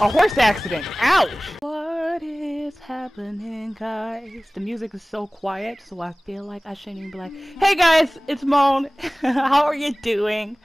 A horse accident. Ouch. What is happening, guys? The music is so quiet, so I feel like I shouldn't even be like, Hey guys, it's Mon. How are you doing?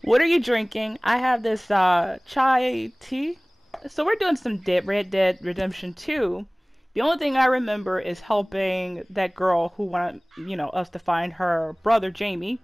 What are you drinking? I have this uh, chai tea. So we're doing some Dead Red Dead Redemption 2. The only thing I remember is helping that girl who wanted, you know, us to find her brother Jamie.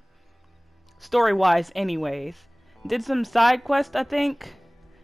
Story-wise, anyways. Did some side quest, I think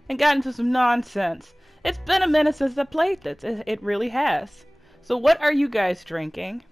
and got into some nonsense. It's been a minute since I played this. It, it really has. So what are you guys drinking?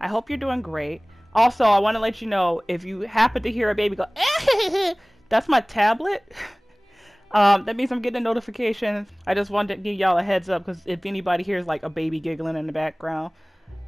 I hope you're doing great. Also, I want to let you know if you happen to hear a baby go, that's my tablet. Um, that means I'm getting a notification. I just wanted to give y'all a heads up because if anybody hears like a baby giggling in the background,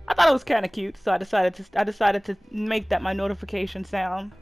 I thought it was kind of cute, so I decided to I decided to make that my notification sound.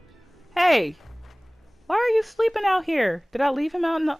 Hey, why are you sleeping out here? Did I leave him out in the...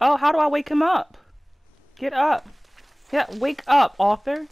Oh, how do I wake him up? Get up. Yeah, wake up, Arthur.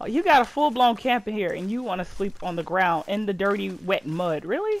Oh, you got a full-blown camp in here, and you want to sleep on the ground in the dirty, wet mud. Really?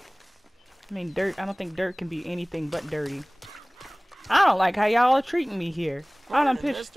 I mean, dirt. I don't think dirt can be anything but dirty. I don't like how y'all are treating me here. I don't pitch.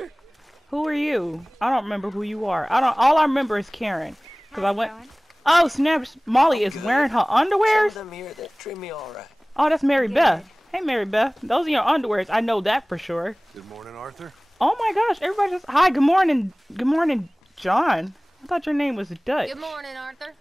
Who are you? I don't remember who you are. I don't. All I remember is Karen, because I went. Going? Oh, snap! Molly is wearing her underwears. Some here that treat me all right. Oh, that's Mary Beth. Hey, Mary Beth. Those are your underwears. I know that for sure. Good morning, Arthur. Oh my gosh! Everybody just hi. Good morning. Good morning, John. I thought your name was Dutch. Good morning, Arthur.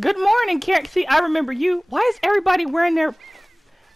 Good morning, Karen. See, I remember you. Why is everybody wearing their?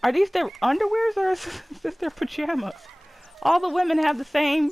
Are these their underwears or is this their pajamas? All the women have the same,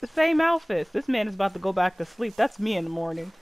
the same outfits. This man is about to go back to sleep. That's me in the morning.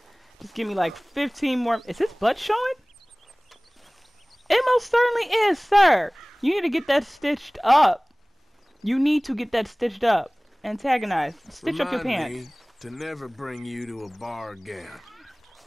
Just give me like 15 more. Is his butt showing? It most certainly is, sir. You need to get that stitched up. You need to get that stitched up. Antagonize. Stitch Remind up your pants. Me to never bring you to a bar again.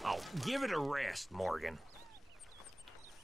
Oh, give it a rest, Morgan.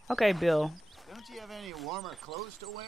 Okay, Bill. Don't you have any warmer clothes to wear?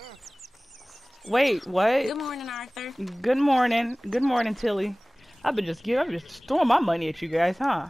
Wait, what? Good morning, Arthur. Good morning. Good morning, Tilly. I've been just giving, I've been just throwing my money at you guys, huh?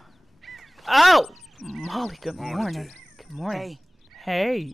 Oh! Molly, good morning. morning. Good morning. Hey. Hey.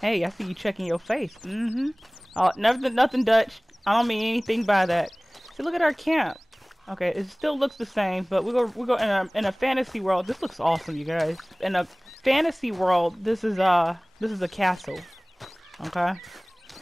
Hey, I see you checking your face. Mm-hmm. Oh, nothing, nothing Dutch. I don't mean anything by that. See, look at our camp. Okay, it still looks the same, but we go we go in a in a fantasy world. This looks awesome, you guys. In a fantasy world, this is uh this is a castle. Okay.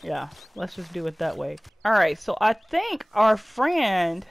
Yeah, let's just do it that way. All right, so I think our friend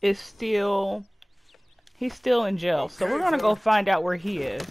is still He's still in jail, okay, so we're gonna go find out where he is.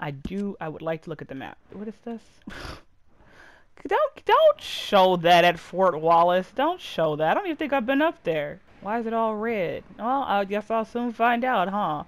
I do. I would like to look at the map. What is this? don't don't show that at Fort Wallace. Don't show that. I don't even think I've been up there. Why is it all red? Well, I guess I'll soon find out, huh?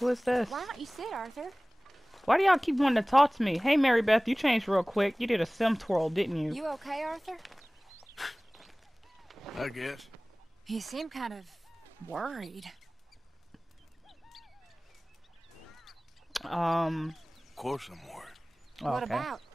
Who is this? Why don't you sit, Arthur? Why do y'all keep wanting to talk to me? Hey, Mary Beth, you changed real quick. You did a sim twirl, didn't you? You okay, Arthur? I guess. You seem kind of worried. Um. Of course I'm worried. Oh, what about?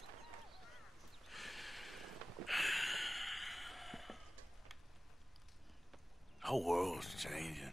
The whole world's changing.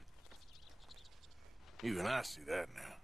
Even I see that now.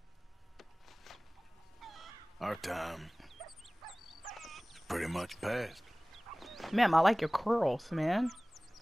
Our time is pretty much past. Ma'am, I like your curls, man.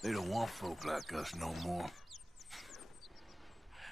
They don't want folk like us no more.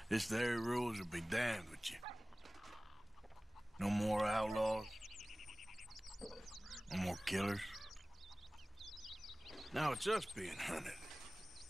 This very rules will be damned with you. No more outlaws. No more killers. Now it's us being hunted.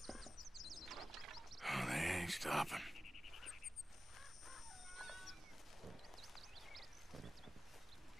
Oh, they ain't stopping.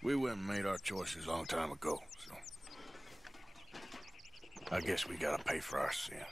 We went and made our choices a long time ago, so... I guess we gotta pay for our sins.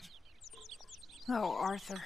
Oh, Arthur.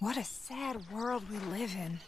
What a sad world we live in.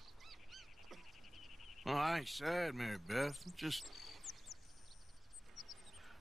Oh, I ain't sad, Mary Beth. I'm just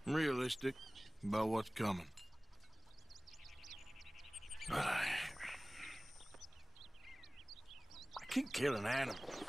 I'm realistic about what's coming. But I... I keep killing animals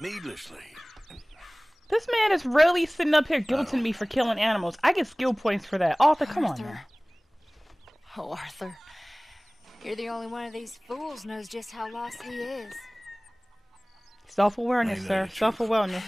needlessly. This man is really sitting up here guilting me for killing animals. I get skill points for that. Arthur, come Arthur. on now. Oh, Arthur. You're the only one of these fools knows just how lost he is. Self-awareness, sir. Self-awareness.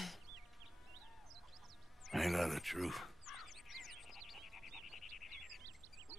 Ain't that the truth?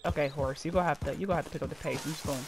Okay, horse, you gonna have to you gonna have to pick up the pace. I'm just going.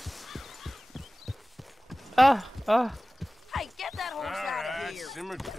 Uh, uh. Hey, get that horse out of here! simmer down.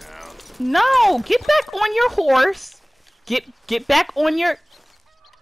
No, get back on your horse. Get get back on your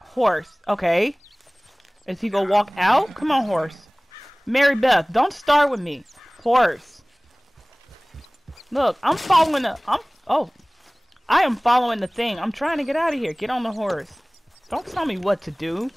horse. Okay. Is he gonna walk out? Come on, horse. Mary Beth, don't start with me. Horse. Look, I'm following the I'm oh. I am following the thing. I'm trying to get out of here. Get on the horse. Don't tell me what to do.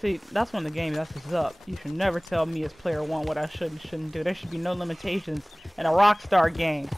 See, that's when the game messes up. You should never tell me as player one what I should and shouldn't do. There should be no limitations in a Rockstar game.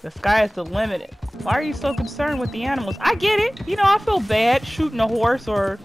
The sky is the limit. Why are you so concerned with the animals? I get it. You know, I feel bad shooting a horse or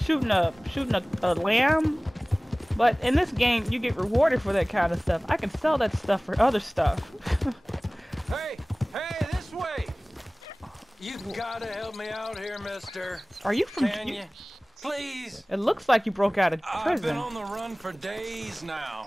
shooting a shooting a, a lamb. But in this game, you get rewarded for that kind of stuff. I can sell that stuff for other stuff. Hey, hey, this way! You've gotta help me out here, mister. are you from? Can you- you? Please. It looks like you broke out of prison. I've been on the run for days now.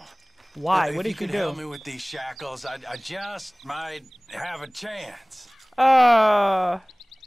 Why? If What you did you could help do? me with these shackles, I, I just might have a chance. Uh,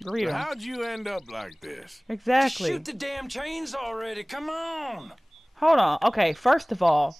greet him. How'd you end up like this? Exactly. Shoot the damn chains already. Come on. Hold on. Okay, first of all,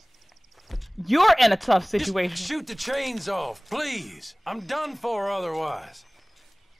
you're in a tough situation. Just situation. shoot the chains off, please. I'm done for otherwise.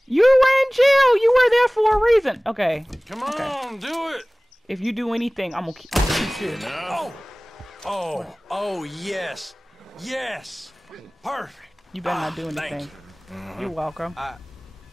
You were in jail. You were there for a reason. Okay. Come on, do it. If you do anything, I'm gonna, ke- I'm gonna shoot you. Oh, oh, oh, yes, yes, perfect. You better Ah, not do anything. You're welcome. I,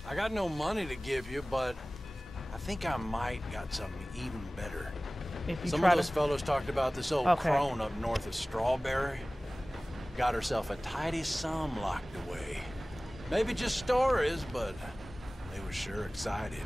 I got no money to give you, but I think I might got something even better. If you Some try of those to, fellows talked about this old Okay. crone up north of Strawberry. Got herself a tidy sum locked away. Maybe just stories, but they were sure excited.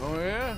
Oh yeah?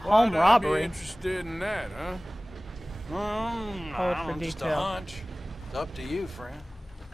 home Why'd I robbery. Be interested in that, huh? Um, Hold for don't just a detail. hunch. It's up to you, friend.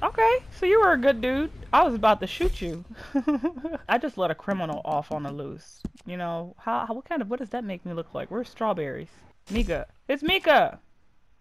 Okay, so you were a good dude. I was about to shoot you. I just let a criminal off on the loose. You know, how, how what kind of what does that make me look like? Where's strawberries? Micah. It's Micah.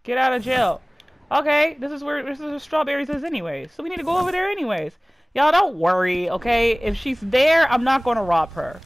Get out of jail. Okay, this is where this is where strawberries is anyways. So we need to go over there anyways. Y'all don't worry, okay? If she's there, I'm not gonna rob her.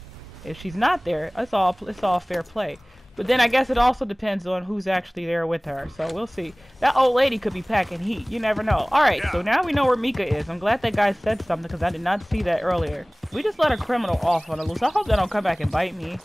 If she's not there, it's all it's all fair play. But then I guess it also depends on who's actually there with her. So we'll see. That old lady could be packing heat. You never know. All right, so now we know where Micah is. I'm glad that guy said something because I did not see that earlier. We just let a criminal off on the loose. I hope they don't come back and bite me.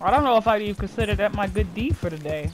I don't know if I'd even consider that my good deed for the day.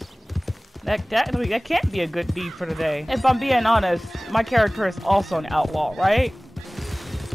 That, that, that can't be a good deed for the day. If I'm being honest, my character is also an outlaw, right?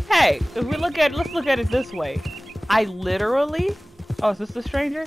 Hey, if we look at let's look at it this way. I literally Oh, is this the stranger?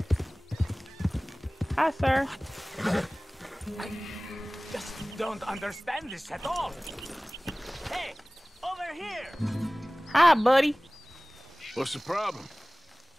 Hi, sir. I Just don't understand this at all. Hey, over here. Hi, buddy. What's the problem?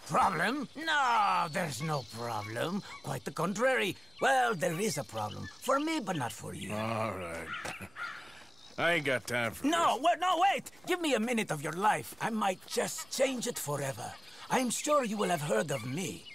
Problem? No, there's no problem. Quite the contrary. Well, there is a problem. For me, but not for you. All right. I ain't got time for No, wait, no, wait! Give me a minute of your life. I might just change it forever. I'm sure you will have heard of me.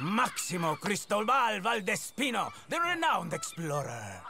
Maximo Cristobal Valdespino, the renowned explorer.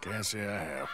Can't say I have.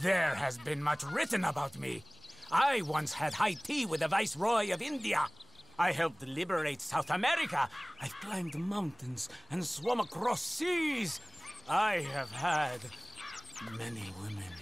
There has been much written about me. I once had high tea with the Viceroy of India. I helped liberate South America. I've climbed mountains and swum across seas. I have had many women.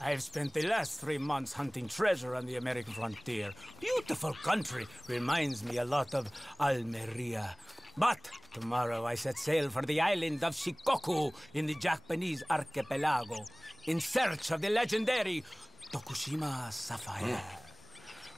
I've spent the last three months hunting treasure on the American frontier. Beautiful country. Reminds me a lot of Almeria. But tomorrow I set sail for the island of Shikoku in the Japanese archipelago in search of the legendary Tokushima Sapphire.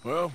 Well,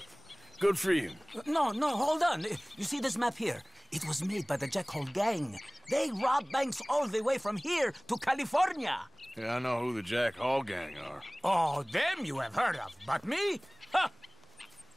good for you. No, no, hold on. You see this map here? It was made by the Jack Hall gang. They robbed banks all the way from here to California. Yeah, I know who the Jack Hall gang are. Oh, them you have heard of, but me? Huh.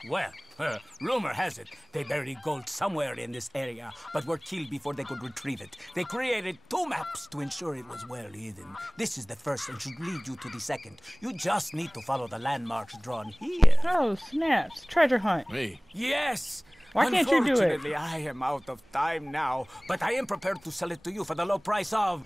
Well, uh, rumor has it they buried gold somewhere in this area, but were killed before they could retrieve it. They created two maps to ensure it was well hidden. This is the first and should lead you to the second. You just need to follow the landmarks drawn here. Oh, snaps. Treasure hunt. Me? Yes! Why can't you do it? Unfortunately, I am out of time now, but I am prepared to sell it to you for the low price of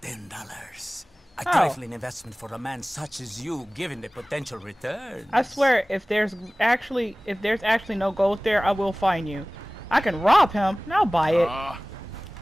ten dollars. A Oh. trifling investment for a man such as you, given the potential return. I swear, if there's actually if there's actually no gold there, I will find you. I can rob him. and I'll buy it. Ah,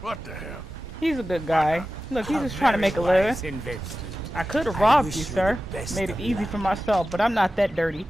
what the hell? He's a good guy. Look, he's A just trying to make a living. investment. I could have robbed you, you sir. Made it easy luck. for myself, but I'm not that dirty.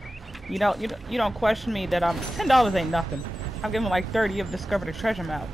You don't, you don't, you don't question me that I'm ten dollars ain't nothing. I've given like thirty. You've discovered a treasure map.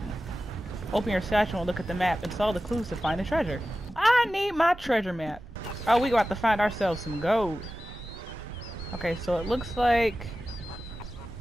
Open your satchel and look at the map and solve the clues to find the treasure. I need my treasure map. Oh, we got to find ourselves some gold. Okay, so it looks like.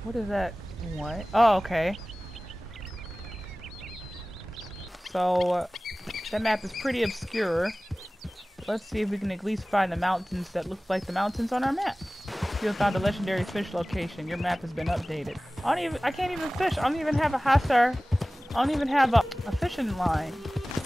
What is that? What? Oh, okay. So uh, that map is pretty obscure. Let's see if we can at least find the mountains that look like the mountains on our map. You have found a legendary fish location. Your map has been updated. I don't even. I can't even fish. I don't even have a high star. I don't even have a, a fishing line.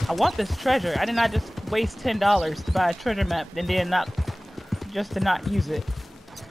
I want this treasure. I did not just waste ten dollars to buy a treasure map and then not just to not use it.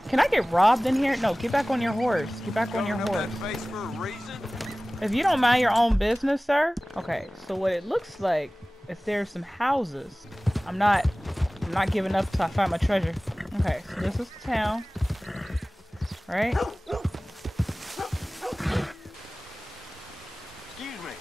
Can I get robbed in here? No, get back on your horse. Get back on your horse. face for a reason? If you don't mind your own business, sir. Okay, so what it looks like is there's some houses. I'm not I'm not giving up till I find my treasure. Okay, so this is the town. Right? Excuse me.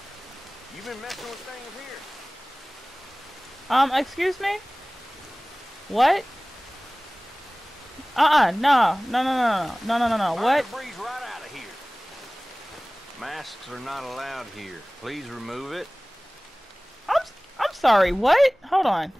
You been messing with things here? Um, excuse me? What? Uh-uh, no, no, no, no, no, no, no, no, what? breeze right out of here. Masks are not allowed here. Please remove it. I'm, I'm sorry, what? Hold on.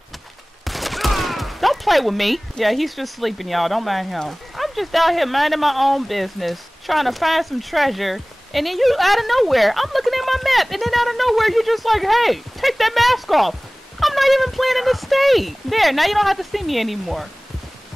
Don't play with me. Yeah, he's just sleeping, y'all. Don't mind him. I'm just out here minding my own business, trying to find some treasure, and then you out of nowhere. I'm looking at my map, and then out of nowhere, you're just like, hey, take that mask off. I'm not even planning to stay. There, now you don't have to see me anymore.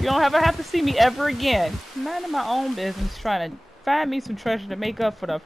You don't ever have to see me ever again. Minding my own business, trying to find me some treasure to make up for the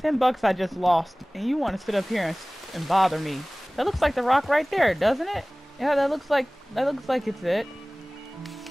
10 bucks I just lost. And you want to sit up here and, and bother me. That looks like the rock right there, doesn't it? Yeah, that looks like that looks like it's it.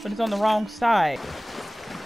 But it's on the wrong side.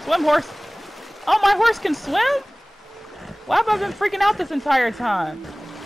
Swim horse. Oh, my horse can swim? Why have I been freaking out this entire time?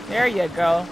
There you go.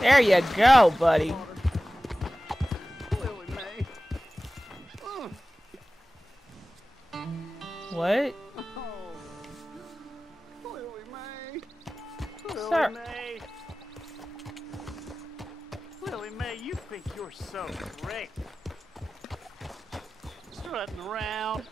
There you go, buddy. What? Sir. May. Lily May, you think you're so great. Strutting around,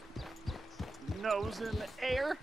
nose in the air,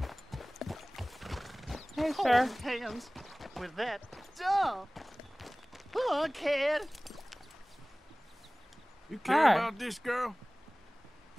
Hey, sir. hands with that dumb kid. You care Hi. about this girl?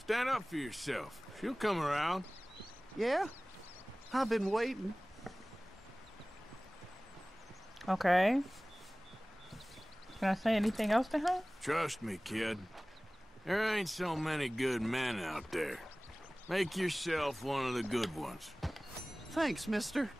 Stand up for yourself. She'll come around. Yeah, I've been waiting. Okay. Can I say anything else to her? Trust me, kid. There ain't so many good men out there. Make yourself one of the good ones. Thanks, mister.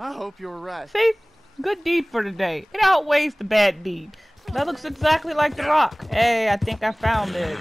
I hope you're right. See? Good deed for today. It outweighs the bad deed. That looks exactly like the rock. Hey, I think I found it.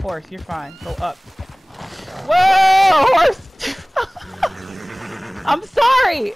Horse, you're fine. Go up. Whoa, horse! I'm sorry!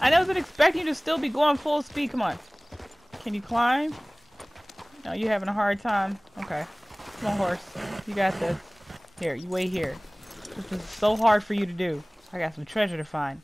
I wasn't expecting you to still be going full speed. Come on. Can you climb? No, you're having a hard time? Okay. Come on, horse. You got this. Here, you wait here. This is so hard for you to do. I got some treasure to find.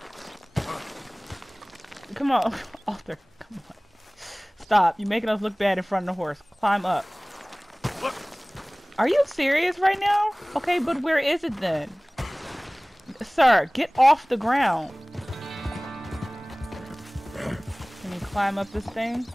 Come on, Arthur. Come on. Stop. You're making us look bad in front of the horse. Climb up. Look. Are you serious right now? Okay, but where is it then? Sir, get off the ground. Can you climb up this thing?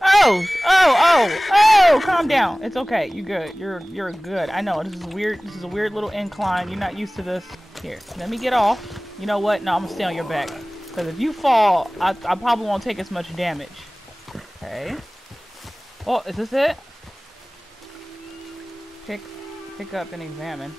Oh, oh, oh, oh! Calm down. It's okay. You're good. You're you're good. I know this is weird. This is a weird little incline. You're not used to this. Here, let me get off. You know what? No, I'm gonna stay on your back. Because if you fall, I, I probably won't take as much damage. Okay. Oh, is this it? Pick, pick up and examine.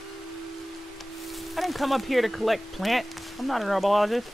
I didn't come up here to collect plants. I'm not a herbologist.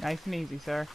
Nice and easy, sir.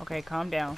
Okay, calm down.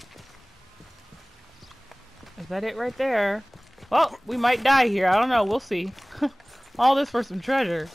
Is that it right there? Well, we might die here. I don't know. We'll see. All this for some treasure.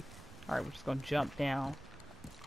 Alright, we're just gonna jump down.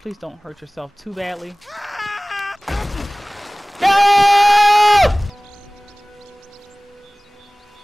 Please don't hurt yourself too badly. No!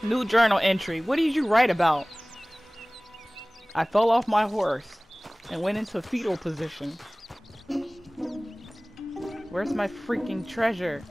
New journal entry. What did you write about? I fell off my horse and went into a fetal position. Where's my freaking treasure?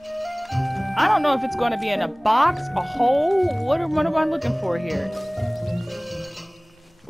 I don't know if it's going to be in a box, a hole. What, am- what am I looking for here?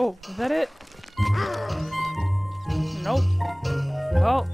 Oh, is that it? Nope. Well,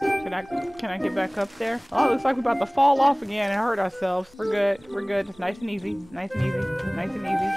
can I can I get back up there? Oh, looks like we're about to fall off again and hurt ourselves. We're good. We're good. It's nice and easy. Nice and easy. Nice and easy.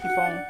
Keep on.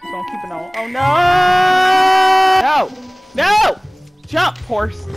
Keep on keeping on. Oh no! No! No! Jump, horse.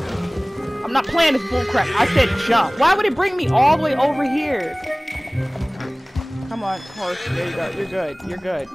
I'm not playing this bullcrap. I said jump. Why would it bring me all the way over here? Come on, horse. There you go. You're good. You're good.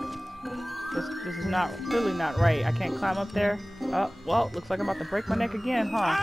This, this is not, clearly not right. I can't climb up there. Oh, well, looks like I'm about to break my neck again, huh?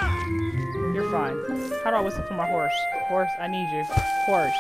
You're fine. How do I whistle for my horse? Horse, I need you. Horse.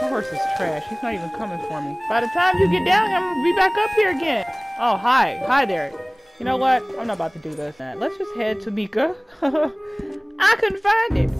My horse is trash. He's not even coming for me. By the time you get down, I'm gonna be back up here again. Oh, hi. Hi there. You know what? I'm not about to do this. Uh, Let's just head to Micah. I couldn't find it.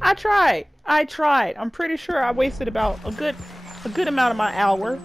I tried. I tried. I'm pretty sure I wasted about a good a good amount of my hour.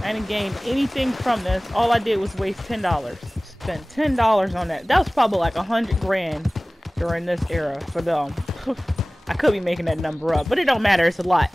I didn't gain anything from this. All I did was waste ten dollars. Spent ten dollars on that. That was probably like a hundred grand during this era for them. Um, I could be making that number up, but it don't matter. It's a lot.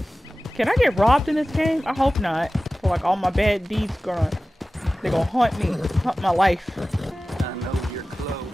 Can I get robbed in this game? I hope not. For like all my bad deeds gonna they gonna haunt me, haunt my life. I know you're close.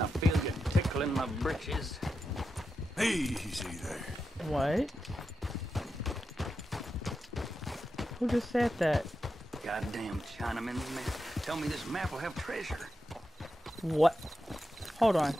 I feel you tickling my britches. Easy there. What? Who just said that? Goddamn Chinaman, man. Tell me this map will have treasure. What? Hold on.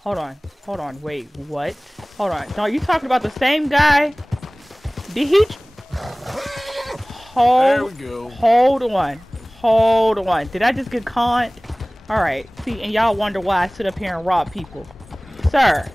Hold on. Hold on. Wait. What? Hold on. No, you talking about the same guy? Did he? Hold. There we go. Hold on. Hold on. Did I just get conned? Alright. See, and y'all wonder why I sit up here and rob people. Sir.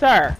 Sir.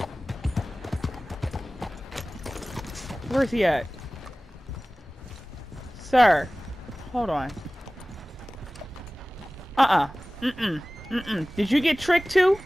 Where's he at? Sir. Hold on. Uh-uh. Mm-mm. Mm-mm. Did you get tricked too?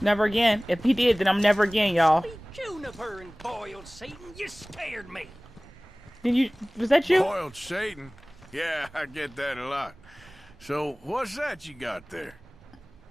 Never again. If he did, then I'm never again, y'all. Juniper and boiled Satan, you scared me. Did you? Was that you? Boiled Satan? Yeah, I get that a lot. So, what's that you got there?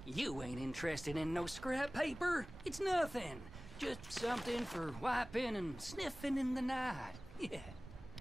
You ain't interested in no scrap paper. It's nothing. Just something for wiping and sniffing in the night. Yeah.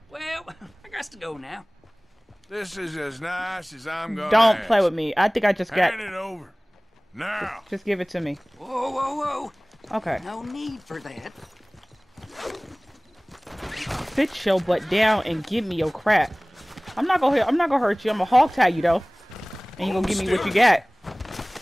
Well, I got to go now. This is as nice as I'm gonna Don't ask. play with me. I think I just got. Hand it over. Now. Just give it to me. Whoa, whoa, whoa. Okay. No need for that. Sit your butt down and give me your crap. I'm not gonna. I'm not gonna hurt you. I'm gonna hog tie you though, and you gonna give me what you got.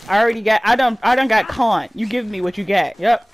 I already got. I done. I done got con. You give me what you got. Yep.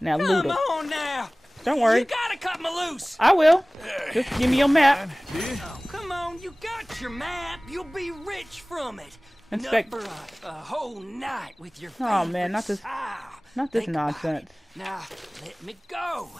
Now loot Come 'em. on now. Don't worry. You gotta cut me loose. I will. Just give me your map. Oh, come on. You got your map. You'll be rich from it. Inspect- Enough for a, a whole night with your Oh, man, not this- style. Not this Think nonsense. Now, let me go.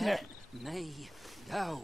Let me go.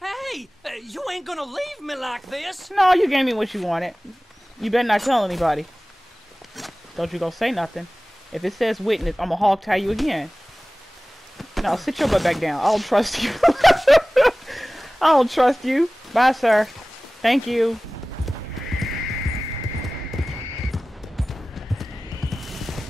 Hey, uh, you ain't gonna leave me like this. No, you gave me what you wanted. You better not tell anybody. Don't you go say nothing. If it says witness, I'm gonna hog tie you again. Now sit your butt back down. I don't trust you. I don't trust you. Bye, sir. Thank you.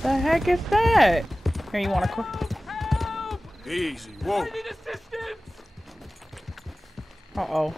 The heck is that? Here, you want to? Easy. Whoa. Uh oh.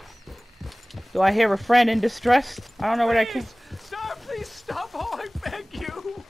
Do I hear a friend in distress? I don't know where that came. Sir, please stop. Oh, I beg you.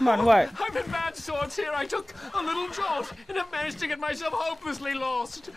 Come on, what? I'm in bad sorts here. I took a little jolt and have managed to get myself hopelessly lost.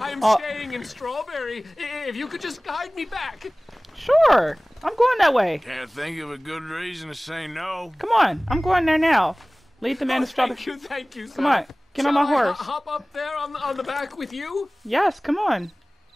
I am Uh, staying in Strawberry. If you could just guide me back. Sure. I'm going that way. Can't think of a good reason to say no. Come on. I'm going there now. Lead the man Oh, to strawberry. thank you, thank you, sir. Come on. Get on Shall my I horse. ho- hop up there on the, on the back with you? Yes, come on.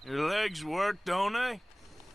Your legs work, don't they?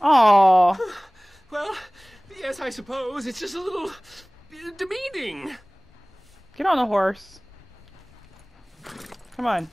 Oh, Well, yes, I suppose. It's just a little demeaning. get on the horse. Come on.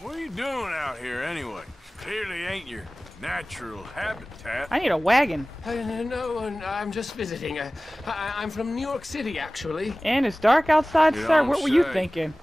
What are you doing out here anyway? Clearly ain't your natural habitat. I need a wagon. Uh, no, I'm just visiting. Uh, I, I'm from New York City, actually. And it's dark outside, You sir. don't What were you thinking?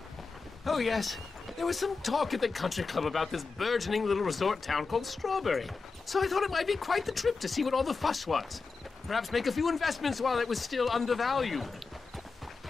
Oh, yes. There was some talk at the country club about this burgeoning little resort town called Strawberry. So I thought it might be quite the trip to see what all the fuss was. Perhaps make a few investments while it was still undervalued.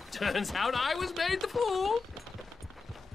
Turns out I was made the fool.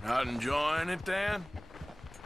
Not enjoying it, Dan?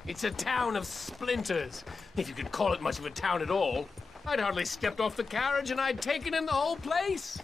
It's a town of splinters, if you could call it much of a town at all. I'd hardly stepped off the carriage and I'd taken in the whole place.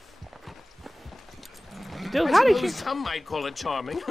Dude, how did you? Some might call it charming.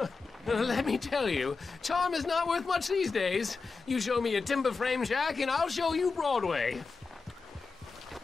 Let me tell you, charm is not worth much these days. You show me a timber frame shack, and I'll show you Broadway.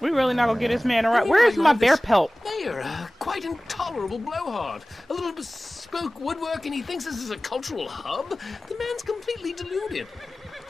We really not gonna get this man around. Where's my bear pelt? Mayor, a quite intolerable blowhard. A little bespoke woodwork, and he thinks this is a cultural hub. The man's completely deluded.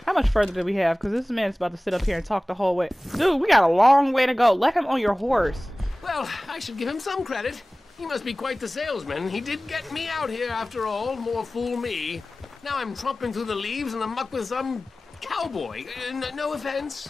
How much further do we have? Because this man's about to sit up here and talk the whole way. Dude, we got a long way to go. Let him on your horse. Well, I should give him some credit. He must be quite the salesman. He did get me out here after all. More fool me. Now I'm tromping through the leaves and the muck with some cowboy. Uh, no offense.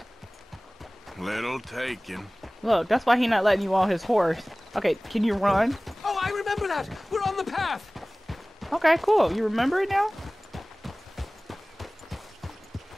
Little taken. Look, that's why he not letting you on his horse. Okay, can you run? Oh, I remember that. We're on the path. Okay, cool. You remember it now?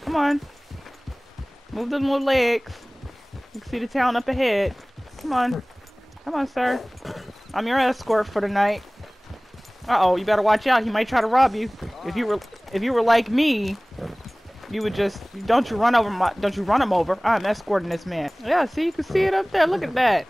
Come on. Move them little legs. You can see the town up ahead. Come on. Come on, sir. I'm your escort for the night. Uh-oh, you better watch out. He might try to rob you. If you were if you were like me, you would just don't you run over my don't you run him over. I'm escorting this man. Yeah, see you can see it up there. Look at that.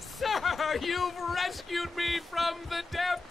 Sir, you've rescued me from the depths.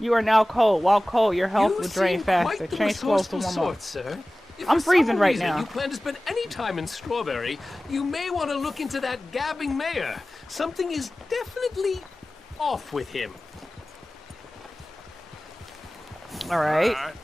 You are now cold. While cold, your health you will drain faster. Change clothes to resourceful warm up. sir. If I'm for freezing some right reason now. You plan to spend any time in Strawberry, you may want to look into that gabbing mayor. Something is definitely off with him. All right. All right.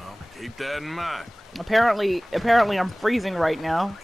I'll keep that in mind. Apparently, apparently I'm freezing right now.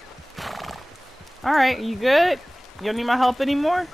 Alright, you good? You don't need my help anymore?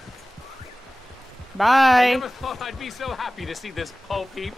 Bye. I Bye. never thought I'd be so happy to see this pulp heap.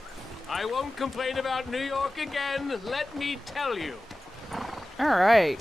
I won't complain about New York again, let me tell you. Alright.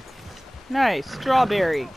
Nice. Strawberry.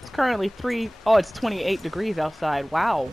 It's currently 3... Oh, it's 28 degrees outside. Wow.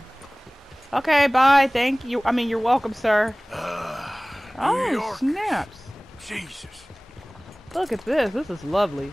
Okay, bye. Thank you. I mean, you're welcome, sir. Ah, oh, York. snaps. Jesus. Look at this. This is lovely.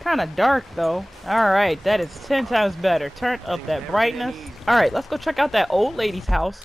Kind of dark, though. Alright, that is 10 times better. Turn up that brightness. Alright, let's go check out that old lady's house.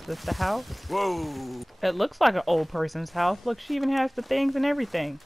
Is this the house? Whoa. It looks like an old person's house. Look, she even has the things and everything.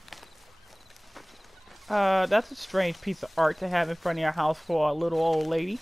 Uh, that's a strange piece of art to have in front of your house for a little old lady.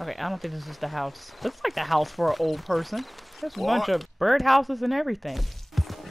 Okay, I don't think this is the house. Looks like the house for an old person. There's a bunch of bird houses and everything.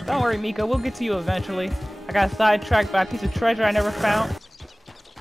Don't worry, Micah. We'll get to you eventually. I got sidetracked by a piece of treasure I never found.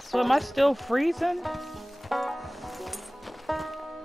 So am I still freezing?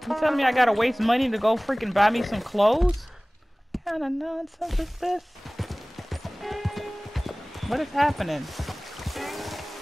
You telling me I gotta waste money to go freaking buy me some clothes? What kind of nonsense is this? What is happening?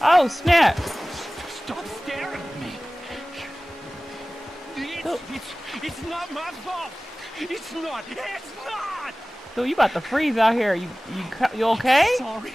Oh, snap! Stop staring at me. It's, Oh. it's, it's not my fault. It's not. It's not. Dude, you about to freeze out here. You you you okay? Sorry.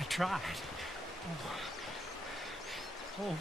I tried. Oh, oh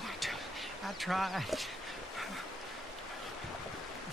I, I tried.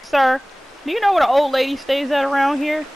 Sir, do you know where the old lady stays at around here?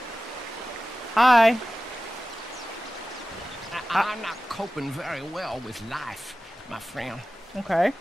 Hi. I, I'm not coping very well with life, my friend. Okay.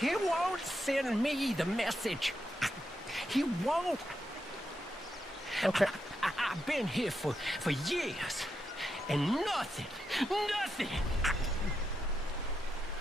He won't send me the message. He won't. Okay. I, I've been here for, for years, and nothing, nothing.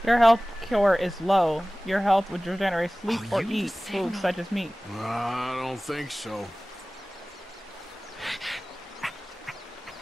Your health cure is low. Your health would regenerate sleep Oh, or eat food such as meat. I don't think so.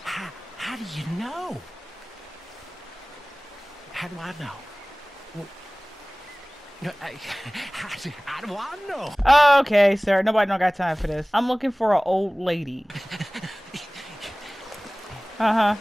How, how do you know? How do I know? Well, no, I- How do, how do I know? Okay, sir. Nobody don't got time for this. I'm looking for an old lady. Uh-huh.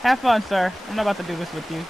Have fun, sir. I'm not about to do this with you.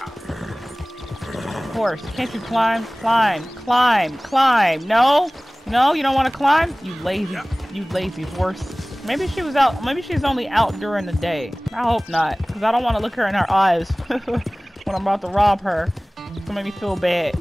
Horse, can't you climb? Climb, climb, climb. No? No, you don't want to climb? You lazy, you lazy horse. Maybe she was out, maybe she's only out during the day. I hope not, because I don't want to look her in her eyes when I'm about to rob her. It's gonna make me feel bad.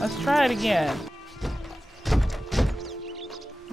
Let's try it again.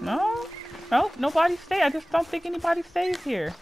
No? Nope, nobody stay. I just don't think anybody stays here.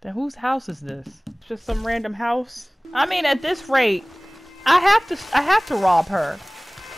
Then whose house is this? It's just some random house? I mean, at this rate, I have to I have to rob her.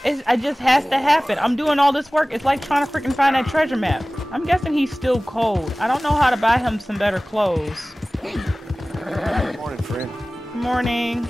It's, it just has to happen. I'm doing all this work. It's like trying to freaking find that treasure map. I'm guessing he's still cold. I don't know how to buy him some better clothes. Good morning, friend. Good morning.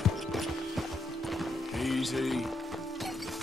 Easy.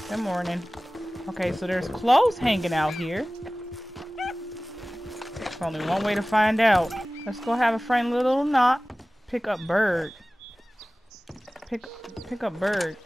Good morning. Okay, so there's clothes hanging out here. There's only one way to find out. Let's go have a friendly little knot. Pick up bird. Pick pick up bird.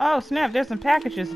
Oh snap, there's some packages.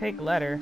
Take letter.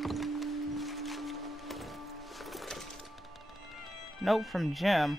Note from Jim.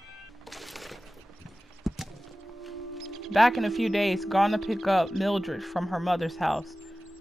Back in a few days, gone to pick up Mildred from her mother's house.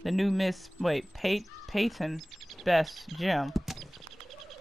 The new Miss, wait, Pey Peyton Best Jim.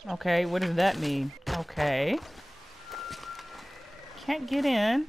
Okay, what does that mean? Okay. Can't get in.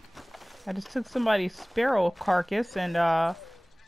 I just took somebody's sparrow carcass and, uh,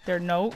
their note.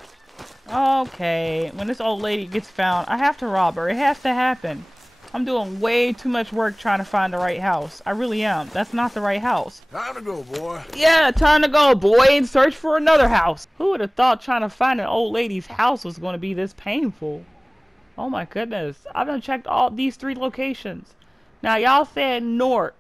Okay, when this old lady gets found, I have to rob her. It has to happen. I'm doing way too much work trying to find the right house. I really am. That's not the right house. Time to go, boy. Yeah, time to go, boy, and search for another house. Who would have thought trying to find an old lady's house was going to be this painful? Oh my goodness. I've done checked all these three locations. Now, y'all said north.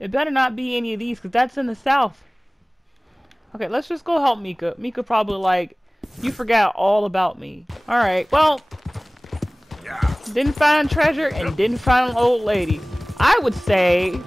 It better not be any of these, because that's in the south. Okay, let's just go help Micah. Micah probably like, you forgot all about me. Alright, well, didn't find treasure and didn't find an old lady. I would say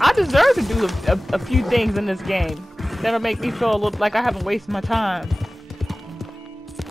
I deserve to do a, a, a few things in this game that'll make me feel a little like I haven't wasted my time.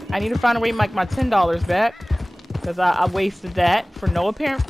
I need to find a way to make my $10 back because I, I wasted that for no apparent...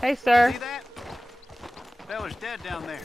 Hey, sir. See that? Feller's dead down there.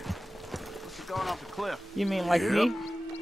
Must have gone off the cliff. You mean like yep. me?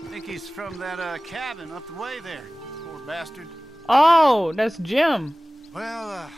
I think he's from that uh, cabin up the way there. Poor bastard. Oh, that's Jim. Well, uh,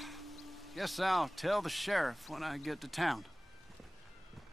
guess I'll tell the sheriff when I get to town.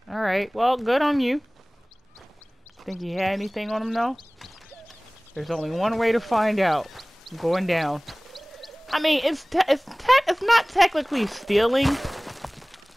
All right. Well, good on you. Think he had anything on him, though? There's only one way to find out. I'm going down. I mean, it's it's it's not technically stealing.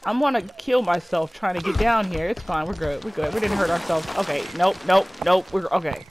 I'm gonna kill myself trying to get down here. It's fine. We're good. We're good. We didn't hurt ourselves. Okay. Nope. Nope. Nope. We're okay.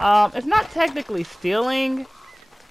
Um, it's not technically stealing.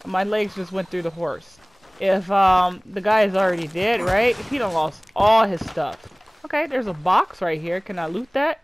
My legs just went through the horse. If um the guy is already dead, right? He done lost all his stuff. Okay, there's a box right here. Can I loot that?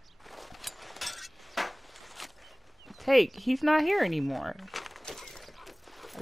Take. He's not here anymore.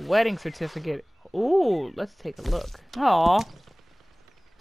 Wedding certificate. Ooh, let's take a look. Aw.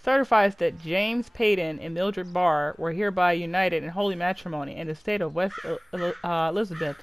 Certifies that James Payton and Mildred Barr were hereby united in holy matrimony in the state of West uh, Elizabeth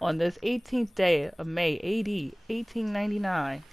on this 18th day of May, AD 1899.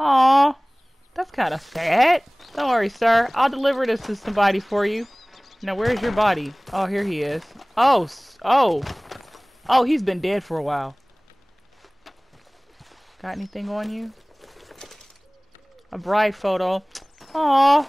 Aw, that's kind of sad. Don't worry, sir. I'll deliver this to somebody for you. Now, where's your body? Oh, here he is. Oh, oh. Oh, he's been dead for a while. Got anything on you? A bride photo. Aw.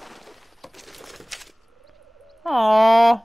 Aw.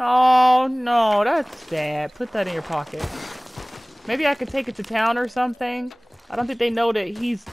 Oh, no, that's sad. Put that in your pocket. Maybe I could take it to town or something. I don't think they know that he's...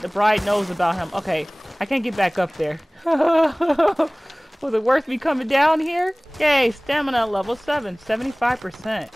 The bride knows about him. Okay, I can't get back up there. Was it worth me coming down here? Yay, stamina level 7, 75%.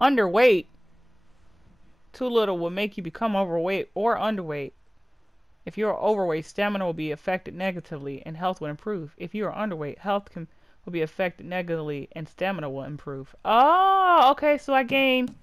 Underweight. Too little will make you become overweight or underweight. If you are overweight, stamina will be affected negatively and health will improve. If you are underweight, health can will be affected negatively and stamina will improve. Oh, okay, so I gain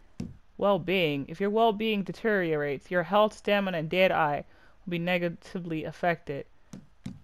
well-being. If your well-being deteriorates, your health, stamina, and dead eye will be negatively affected.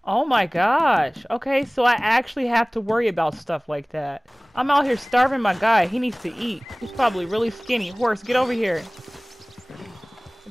Oh my gosh. Okay, so I actually have to worry about stuff like that. I'm out here starving my guy. He needs to eat. He's probably really skinny. Horse, get over here.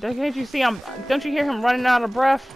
Don't you see I'm don't you hear him running out of breath?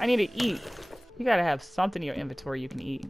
I need to eat. You gotta have something in your inventory you can eat.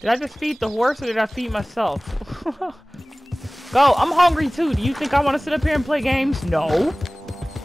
Did I just feed the horse or did I feed myself? go, I'm hungry too. Do you think I want to sit up here and play games? No.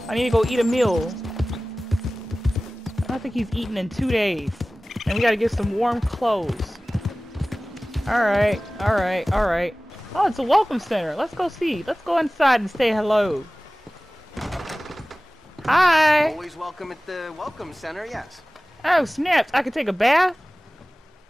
I need to go eat a meal. I don't think he's eaten in two days. And we gotta get some warm clothes. Alright, alright, alright. Oh, it's a welcome center. Let's go see. Let's go inside and say hello. Hi! Always welcome at the welcome center, yes. Oh, snaps. I can take a bath?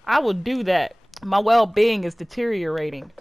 I will do that. My well-being is deteriorating.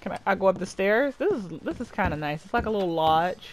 Can I, I go up the stairs? This is this is kind of nice. It's like a little lodge.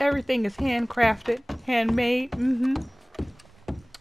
Everything is handcrafted, handmade. Mm-hmm.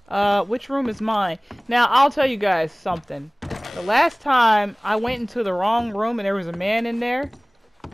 Uh, which room is mine? Now, I'll tell you guys something. The last time I went into the wrong room and there was a man in there,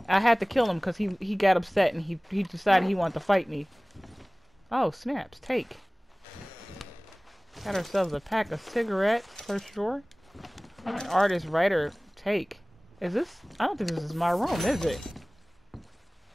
I had to kill him because he, he got upset and he, he decided he wanted to fight me. Oh, snaps. Take. Got ourselves a pack of cigarettes. First drawer. An artist, writer, take. Is this? I don't think this is my room, is it?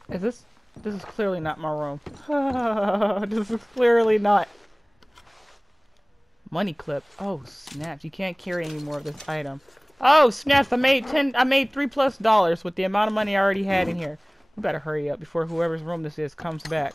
Is this? This is clearly not my room. this is clearly not. Money clip. Oh, snaps. You can't carry any more of this item. Oh, snaps. I made 10, I made 3 plus dollars with the amount of money I already had in here. We better hurry up before whoever's room this is comes back.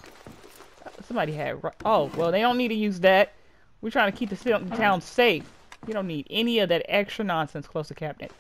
Somebody had, oh, well, they don't need to use that. We're trying to keep the town safe. You don't need any of that extra nonsense close to cabinet.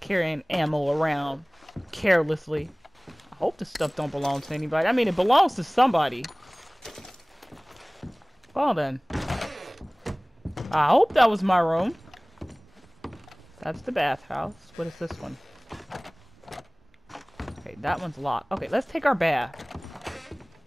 Carrying ammo around carelessly. I hope this stuff don't belong to anybody. I mean, it belongs to somebody. Well then. I hope that was my room. That's the bathhouse. What is this one? Okay, that one's locked. Okay, let's take our bath.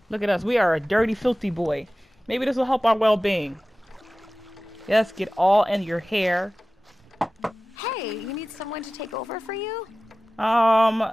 Look at us. We are a dirty, filthy boy. Maybe this will help our well-being. Yes, get all in your hair. Hey, you need someone to take over for you? Um,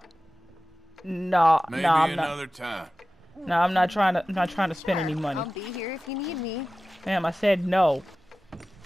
no, Maybe no, I'm another not. time. No, I'm not trying to. I'm not trying to spend Sure, any money. I'll be here if you need me. Ma'am, I said no.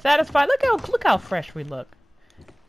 Satisfied. Look how look how fresh we look.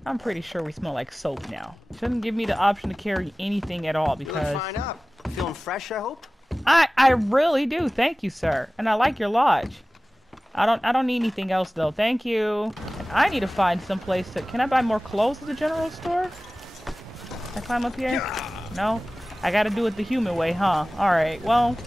I'm pretty sure we smell like soap now. Shouldn't give me the option to carry anything at all You look fine up. Feeling fresh, I hope? I I really do. Thank you, sir. And I like your lodge. I don't I don't need anything else though. Thank you. And I need to find some place to. Can I buy more clothes at the general store? Can I climb up here? No. I gotta do it the human way, huh? All right. Well,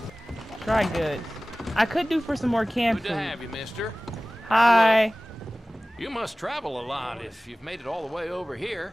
dry goods. I could do for some more canned Good to food. have you, mister. Hi. You must travel a lot if you've made it all the way over here.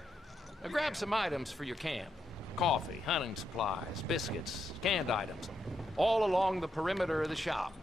Now grab some items for your camp. Coffee, hunting supplies, biscuits, canned items. All along the perimeter of the shop.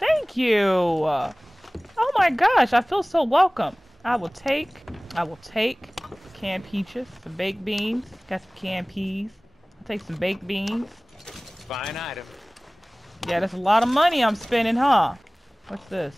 Thank you. Uh, oh my gosh, I feel so welcome. I will take, I will take canned peaches, some baked beans, got some canned peas. I'll take some baked beans. Fine item. Yeah, that's a lot of money I'm spending, huh? What's this?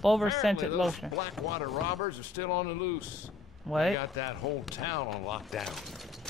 Clover Apparently scented those lotion. Blackwater robbers are still on the loose. They What? got that whole town on lockdown.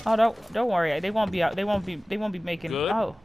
Oh, don't don't worry. They won't be out. They won't be. They won't be making. Good. Oh,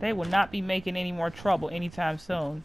they will not be making any more trouble anytime soon.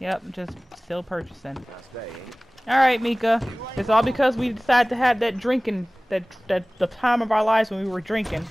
Yep, just still purchasing. All right, Micah. It's all because we decided to have that drinking, that that the time of our lives when we were drinking.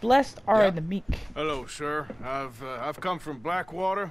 Blessed are Yeah. the meek. Hello, sir. I've uh, I've come from Blackwater.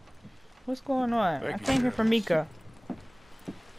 What's going on? Thank I came here for Micah.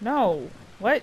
No. What?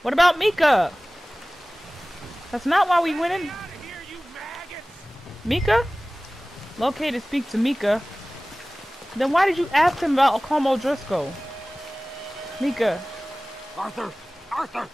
What about Micah? That's not why we went in. Micah? Located, speak to Micah. Then why did you ask him about Colm O'Driscoll? Micah. Arthur! Arthur!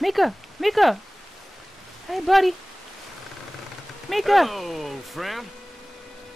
Micah! Micah! Hey, buddy. Micah! Oh, friend.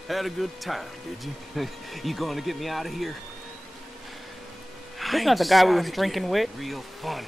Had a good time, did you? you going to get me out of here? This not the guy we was drinking with. Real funny.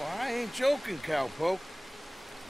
Oh, I ain't joking, cowpoke.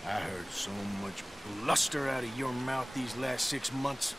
I heard so much bluster out of your mouth these last six months.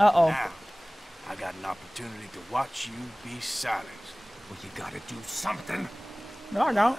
Uh-oh. Now, I got an opportunity to watch you be silenced. Well, you gotta do something. No, I don't.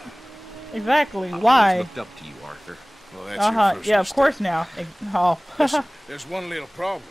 Exactly. I always Why? looked up to you, Arthur. Well, that's Uh-huh. your first Yeah, of mistake. course now. Oh. Listen, there's one little problem.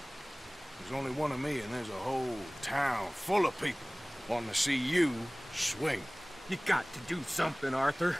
There's only one of me, and there's a whole town full of people. wanting to see you swing. You got to do something, Arthur.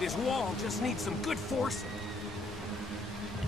This wall just needs some good force.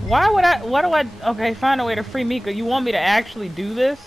Why would I, what do I, okay, find a way to free Micah. You want me to actually do this?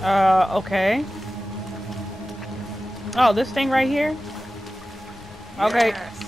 Uh, okay. Oh, this thing right here? Okay. Yes.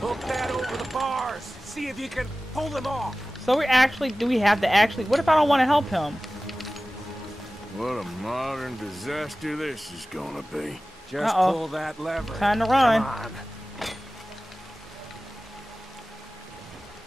Hook that over the bars. See if you can pull them off. So we actually, do we have to actually, what if I don't want to help him? What a modern disaster this is gonna be. Just uh -oh. pull that lever. Time to run.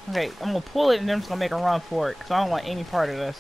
Okay, I'm gonna pull it and then I'm just gonna make a run for it because I don't want any part of this.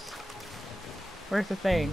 Where's the thing?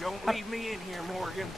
Don't leave me in here, Morgan.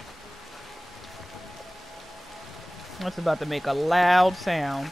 That's about to make a loud sound.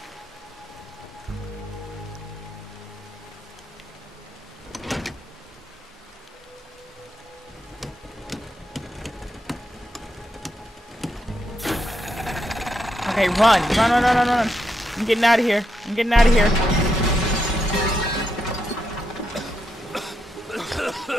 Okay, run. Run, run, run, run, run. I'm getting out of here. I'm getting out of here.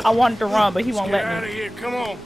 I wanted to run, but he won't let me. out of here. Come on.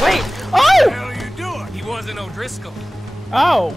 Wait. Oh! What the oh! hell are you doing? He wasn't O'Driscoll. Oh.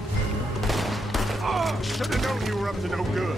Oh, should have known you were up to no good.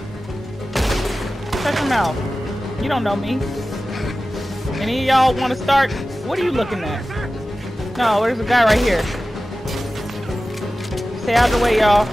Shut your mouth. You don't know me. Any of y'all want to start? What are you looking at? No, there's a guy right here. Stay out of the way, y'all.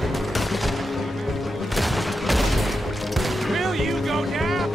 Will you go down?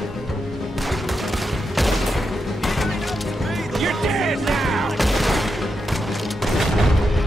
You're dead now.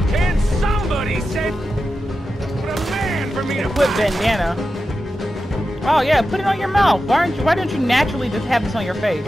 Can somebody send a man for me to Put bandana. Oh yeah, put it on your mouth. Why aren't you? Why don't you naturally just have this on your face?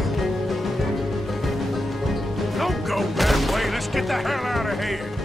Don't go that way. Let's get the hell out of here.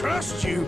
Trust you?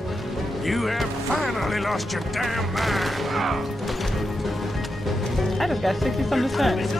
You have finally lost your damn mind. I just got 60 something cents.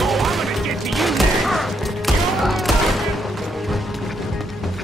Oh, I'm gonna get to you next.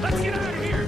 Let's get out of here.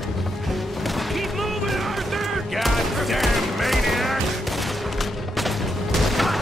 Keep moving, Arthur. Goddamn maniac.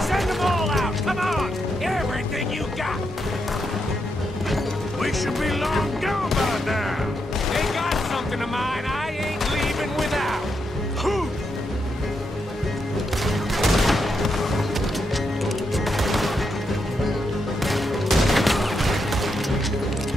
Send them all out. Come on. Everything you got. We should be long gone now. They got something of mine I ain't leaving without. Who?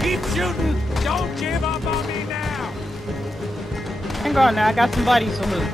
Keep shooting. Don't give up on me now. Hang on now, I got somebody to loot.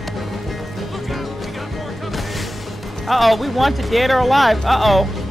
Look out. We got more coming in. Uh-oh, we want it dead or alive. Uh-oh.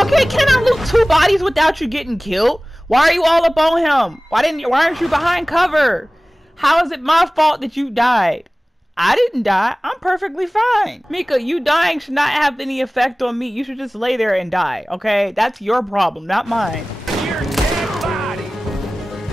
Okay, can I loot two bodies without you getting killed? Why are you all up on him? Why didn't you, why aren't you behind cover? How is it my fault that you died? I didn't die. I'm perfectly fine. Micah, you dying should not have any effect on me. You should just lay there and die, okay? That's your problem, not mine. You're dead body.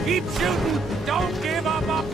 Keep shooting. Don't give up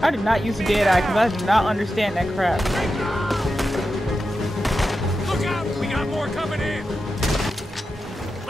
I did not use a dead eye because I do not understand that crap.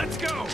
Let's go!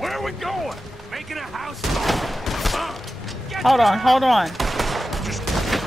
Where are we going? Making a house call! Hold on, hold on. Just,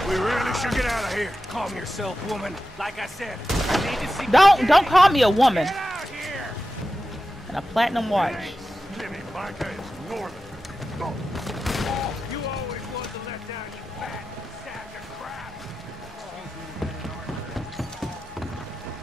we really should get out of here. Calm yourself, woman. Like I said, I need to see... Don't, don't call me a woman. Get out here! And a platinum watch. Jimmy Micah is northern. Oh, oh You always was to let down, you fat sack of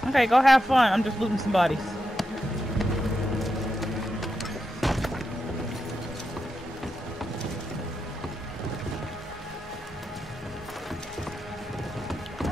crap! Okay, go have fun. I'm just looting some bodies.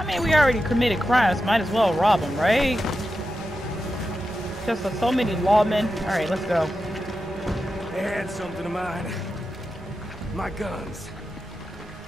I mean, we already committed crimes. Might as well rob them, right? Just so, so many lawmen. Alright, let's go. They had something of mine. My guns.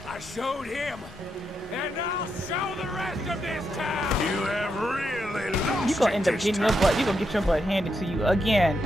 I showed him, and I'll show the rest of this town! you have really lost You gonna end up getting your butt. You gonna get your butt handed to you again.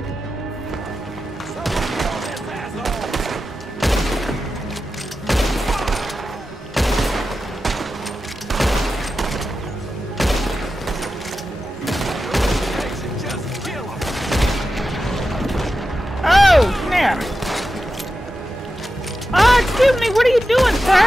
Sir?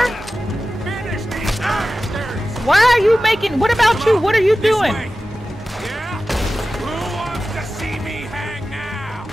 Why are you making, what about you? What are you doing? Yeah. Who wants to see me hang now?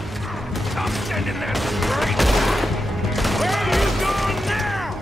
Tough standing there. Where are you going now?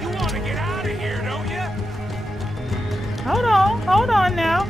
You want to get out of here, don't you? Hold on, hold on now.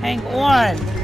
Hang on.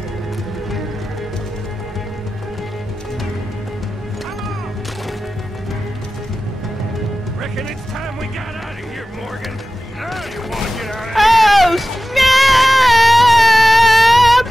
Got out of here, Morgan. Now you want to get out of here. Oh, snaps!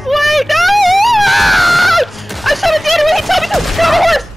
Wait, no! I should have did it when he told me to. Go horse!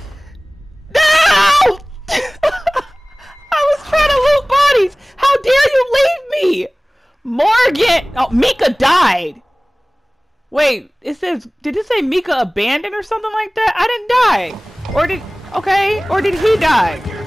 Morgan! Oh, Micah died! Wait, it says, did it say Micah abandoned or something like that? I didn't die. Or did, okay, or did he die?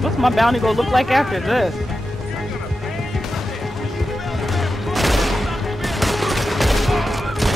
What's my bounty gonna look like after this?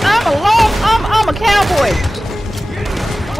I'm a long, I'm, I'm a cowboy.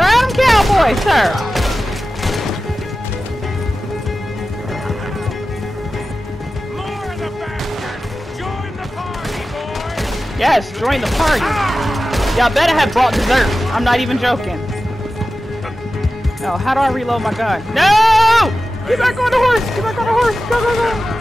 I'm a cowboy, sir. Yes, join the party. Y'all better have brought dessert. I'm not even joking. Oh, how do I reload my gun? No! Get back on the horse! Get back on the horse! Go, go, go!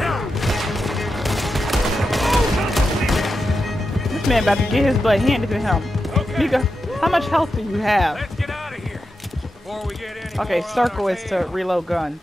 This man about to get his butt handed to him. Okay. Micah, how much health do you have? Let's get out of here before we get any Okay, circle is to reload gun.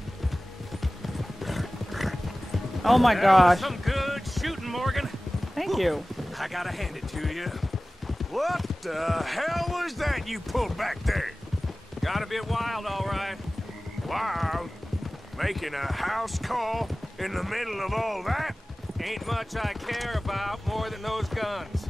Oh my gosh. Some good shooting, Morgan. Thank you. I gotta hand it to you. What the hell was that you pulled back there? Got a bit wild, all right. Wild? Making a house call in the middle of all that? Ain't much I care about more than those guns.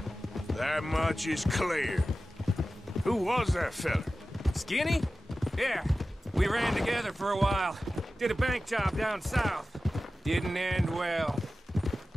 That much is clear. Who was that fella? Skinny? Yeah. We ran together for a while. Did a bank job down south. Didn't end well.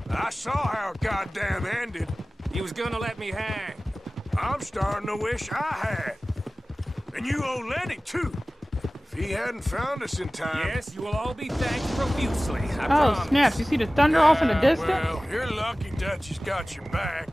I saw how it goddamn ended. He was gonna let me hang. I'm starting to wish I had. And you owe Lenny, too. If he hadn't found us in time... Yes, you will all be thanked profusely, I Oh, promise. snaps. You see the thunder off in the ah, distance? Well, you're lucky Dutch has got your back.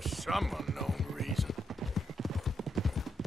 For some unknown reason.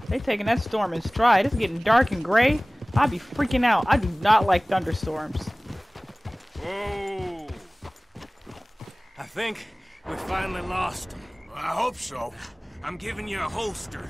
They taking that storm in stride. It's getting dark and gray. I'd be freaking out. I do not like thunderstorms. Whoa. I think we finally lost him. I hope so. I'm giving you a holster.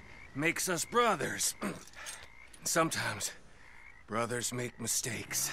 Makes us brothers. Sometimes brothers make mistakes.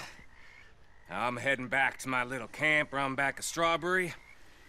I'm heading back to my little camp around back of Strawberry.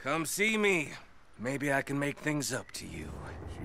Come see me. Maybe I can make things up to you.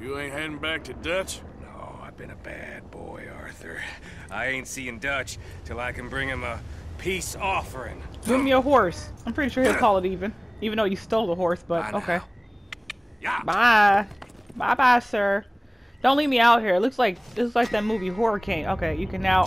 You ain't heading back to Dutch? No, I've been a bad boy, Arthur. I ain't seeing Dutch till I can bring him a peace offering. Give me a horse. I'm pretty sure he'll call it even. Even though you stole the horse, but Bye okay. Yeah. Bye. Bye bye, sir. Don't leave me out here. It looks like is like that movie Hurricane. Okay, you can now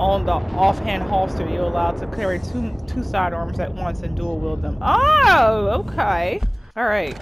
on the offhand holster you're allowed to carry two two sidearms at once and dual wield them. Oh, okay. Alright.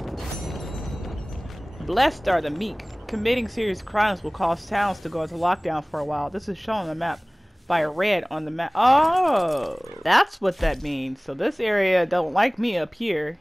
Blessed are the meek. Committing serious crimes will cause towns to go into lockdown for a while. This is shown on the map by a red on the map. Oh, that's what that means. So this area don't like me up here.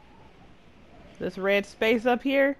This red space up here.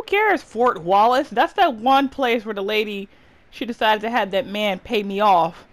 Who cares, Fort Wallace? That's that one place where the lady, she decided to have that man pay me off.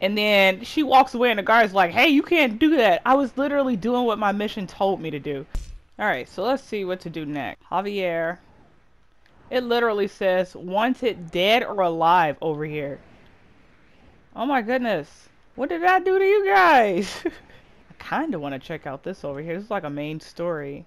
And then she walks away and the guard's like, hey, you can't do that. I was literally doing what my mission told me to do. Alright, so let's see what to do next. Javier. It literally says wanted dead or alive over here. Oh my goodness. What did I do to you guys? I kind of want to check out this over here. This is like a main story.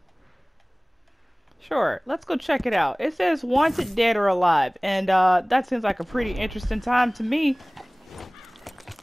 Sure, let's go check it out. It says wanted dead or alive. And uh, that seems like a pretty interesting time to me.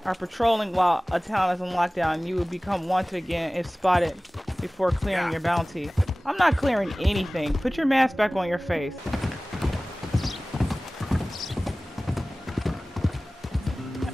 Are patrolling while a town is in lockdown. You will become wanted again if spotted before clearing your bounty. I'm not clearing anything. Put your mask back on your face.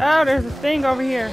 Oh, there's a thing over here.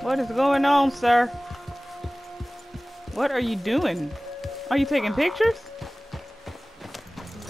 What is going on, sir? What are you doing? Are you taking pictures?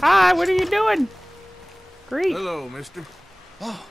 Hi, what are you doing? Great. Hello, mister. Oh.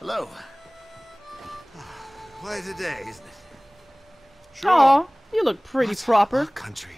Hello. Quite a day, isn't it? Sure. Aw, you look pretty What's proper. country.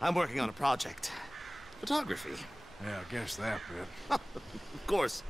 I'm working on a project. Photography. Yeah, I guess that bit. of course.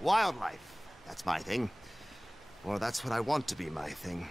Wildlife. That's my thing. Or that's what I want to be my thing.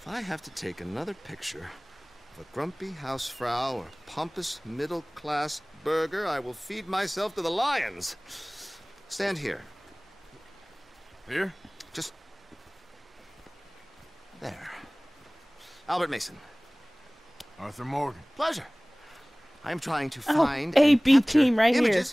If I have to take another picture of a grumpy housefrau or pompous middle-class burgher, I will feed myself to the lions. Stand here. Here? Just... There. Albert Mason. Arthur Morgan. Pleasure. I'm trying to Oh, find AB team right here.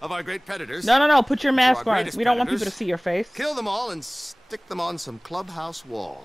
of our great predators. No, no, no. Put your mask on. We don't want people to see your face. Kill them all and stick them on some clubhouse wall.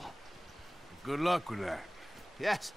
Good luck with that. Yes,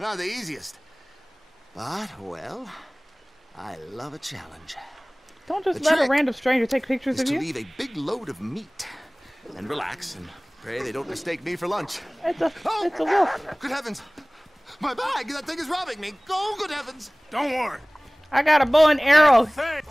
not the easiest. But, well, I love a challenge. Don't just The let a random stranger take pictures Is of to you. leave a big load of meat and relax and pray they don't mistake me for lunch. It's a, Oh! it's a wolf. Good heavens! My bag! That thing is robbing me! Oh, good heavens! Don't worry. I got a bow and arrow. Thing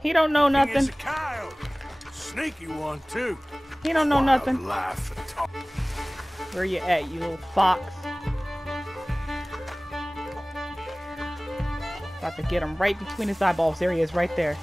He don't know is nothing. a coyote. Sneaky one, too. He don't know nothing. Laugh and talk. Where you at, you little fox? About to get him right between his eyeballs. There he is, right there.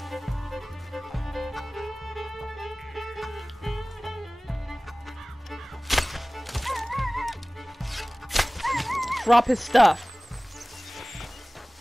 Drop his stuff.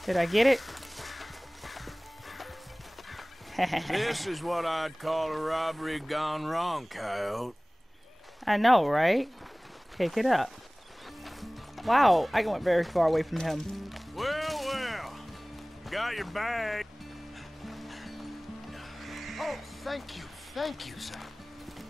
Did I get it? This is what I'd call a robbery gone wrong, coyote. I know, right? Pick it up. Wow, I went very far away from him. Well. Got your bag. Oh, thank you, thank you, sir.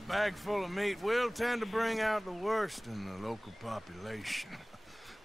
Bag full of meat will tend to bring out the worst in the local population.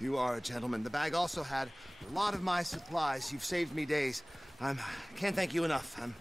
You are a gentleman. The bag also had a lot of my supplies. You've saved me days. I'm can't thank you enough. I'm,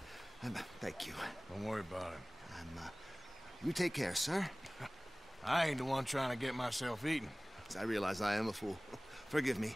I'm thank you. Don't worry about it. I'm. Uh, you take care, sir. I ain't the one trying to get myself eaten. I realize I am a fool. Forgive me.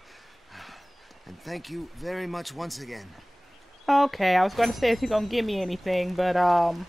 And thank you very much once again. Okay, I was going to say, is he going to give me anything? But, um,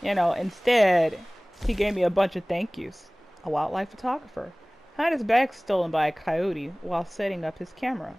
you know, instead, he gave me a bunch of thank yous. A wildlife photographer. Had his bag stolen by a coyote while setting up his camera.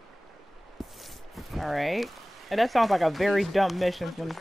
Alright. And that sounds like a very dumb mission. When...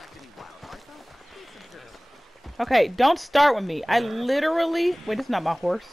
Okay, don't start with me. I literally... Wait, is not my horse.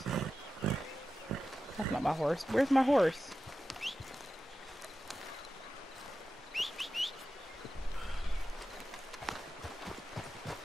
That's not my horse. Where's my horse?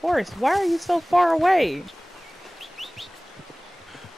Horse, why are you so far away?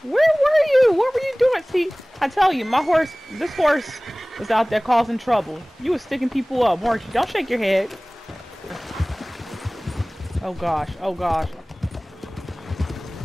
Where were you? What were you doing? See, I tell you, my horse, this horse was out there causing trouble. You were sticking people up, weren't you? Don't shake your head. Oh gosh, oh gosh.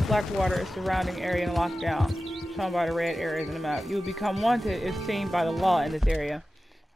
Blackwater is surrounding area in lockdown. Shown by the red areas in the map. You will become wanted if seen by the law in this area.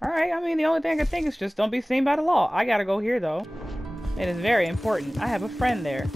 Alright, I mean, the only thing I can think is just don't be seen by the law. I gotta go here, though. It is very important. I have a friend there.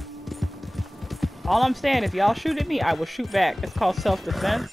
All I'm saying, if y'all shoot at me, I will shoot back. It's called self-defense.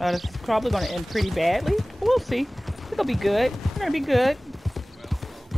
Uh, this is probably going to end pretty badly. We'll see. It's going to be good. It's going to be good.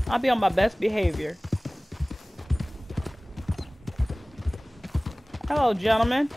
I'll be on my best behavior. Hello, gentlemen.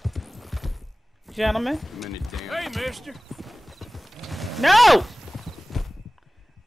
Gentlemen. Hey, mister. No!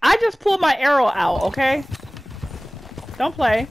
I just pulled my arrow out, okay? Don't play.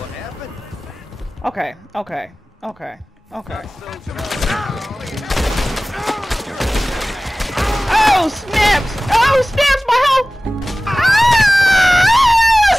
What happened? Okay, okay, okay, okay. Oh, snaps! Oh, snaps, my health! Ah!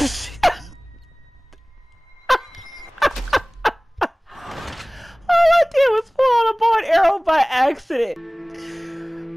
I did was pull a arrow by accident.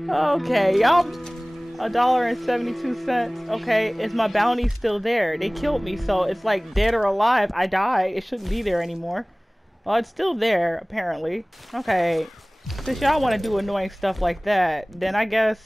Okay, y'all a dollar and 72 cents. Okay, is my bounty still there? They killed me, so it's like dead or alive. I died. It shouldn't be there anymore. Well, it's still there, apparently. Okay, since y'all want to do annoying stuff like that, then I guess...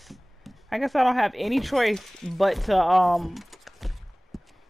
I guess I don't have any choice but to, um...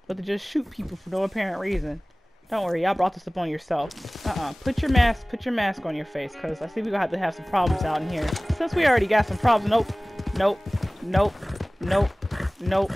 But to just shoot people for no apparent reason. Don't worry, y'all brought this upon yourself. Uh-uh. Put your mask, put your mask on your face, because I see we're gonna have to have some problems out in here. Since we already got some problems, nope, nope, nope, nope, nope.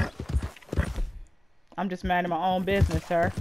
I'm just minding my own business, sir.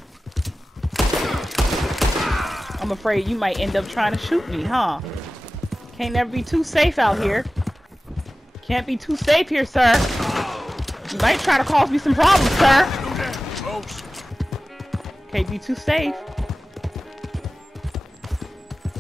I'm afraid you might end up trying to shoot me, huh? Can't never be too safe out here. Can't be too safe here, sir. You might try to cause me some problems, sir. Can't be too safe.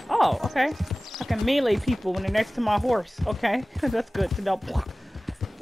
Oh, okay. I can melee people when they're next to my horse. Okay, that's good to know.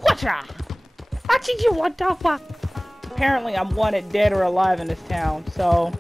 Whatcha? you? Apparently, I'm wanted dead or alive in this town, so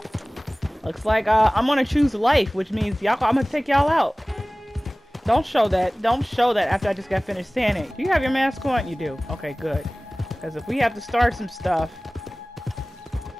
looks like uh, I'm gonna choose life, which means y'all. I'm gonna take y'all out. Don't show that. Don't show that after I just got finished saying it. Do you have your mask on? You do. Okay, good. Because if we have to start some stuff,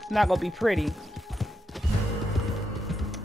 it's not gonna be pretty.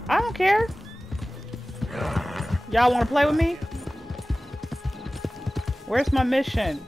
I don't care. Y'all want to play with me? Where's my mission?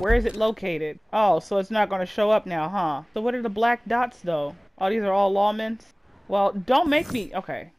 Where is it located? Oh, so it's not going to show up now, huh? So what are the black dots, though? Oh, these are all lawmen? Well, don't make me... Okay.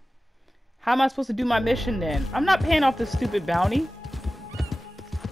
How am I supposed to do my mission, then? I'm not paying off this stupid bounty.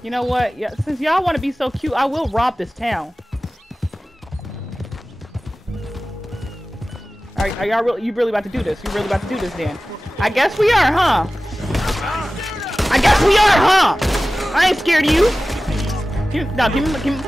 You know what? Yeah, since y'all want to be so cute, I will rob this town. Are, are y'all really, you really about to do this? You really about to do this then? I guess we are, huh? I guess we are, huh? I ain't scared of you. Give, no, give me, give me.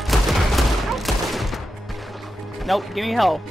Nope, give me hell.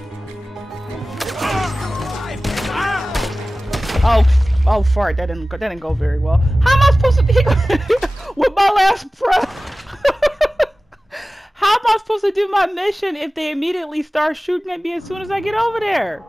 Oh, oh, fart. That didn't, that didn't go very well. How am I supposed to with my last breath? How am I supposed to do my mission if they immediately start shooting at me as soon as I get over there?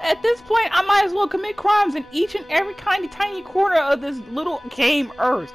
At this point, I might as well commit crimes in each and every of tiny corner of this little game Earth,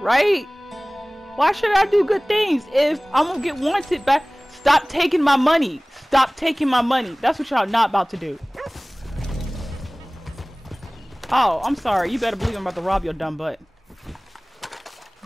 right? Why should I do good things if I'm gonna get wanted back? Stop taking my money. Stop taking my money. That's what y'all not about to do. Oh, I'm sorry. You better believe I'm about to rob your dumb butt.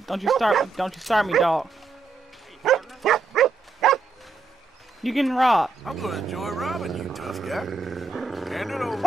Don't you start don't you start me, dog. You getting robbed. I'm gonna enjoy robbing you, tough guy. Hand it over.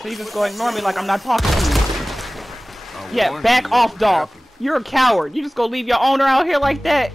So you just go ignore me like I'm not talking to you. Yeah, back off, dog. You're a coward. You just go leave your owner out here like that.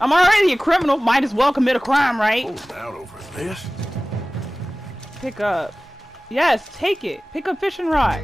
I'm already a criminal. Might as well commit a crime, right? Hold out over this. Pick up. Yes, take it. Pick up fishing rod.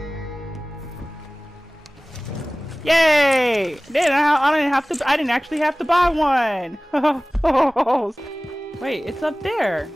Yay! Then I, I didn't have to. I didn't actually have to buy one. Wait, it's up there.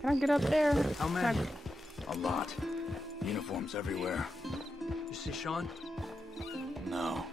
Can I get up there? How many? A lot. Uniforms everywhere. You see Sean? No,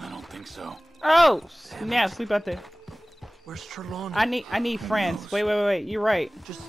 I don't think so. Oh, yeah, sleep out there. Where's Trelawny? I need, I need friends. Wait, wait, wait, wait. You're right. Just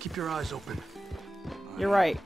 keep your eyes open. You're right.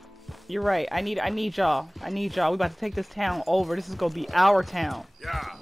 You're right. I need I need y'all. I need y'all. We about to take this town over. This is gonna be our town. Yeah.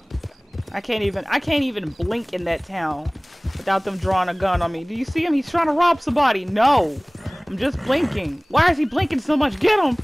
I can't even I can't even blink in that town without them drawing a gun on me. Do you see him? He's trying to rob somebody. No. I'm just blinking. Why is he blinking so much? Get him!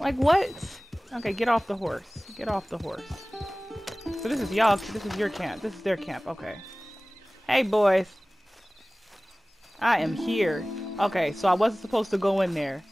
Like what? Okay, get off the horse. Get off the horse. So this is y'all this is your camp. This is their camp. Okay. Hey boys. I am here. Okay, so I wasn't supposed to go in there.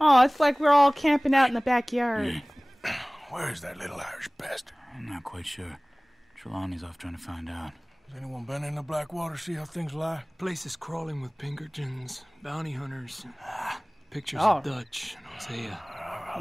Oh, it's like we're all camping out in the backyard. Where's that little Irish bastard? I'm not quite sure. Trelawny's off trying to find out. Has anyone been in the Blackwater, see how things lie? Place is crawling with Pinkertons, bounty hunters, ah, pictures Oh. of Dutch and Hosea.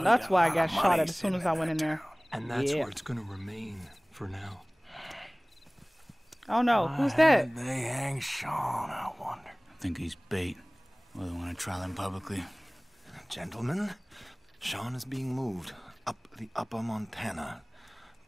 That's why I got shot at as soon as I went in there. And that's Yeah. where it's gonna remain for now. Oh no, who's that? They hang Sean, I wonder. I think he's bait. Well, they want to trial him publicly. Gentlemen, Sean is being moved up the upper Montana,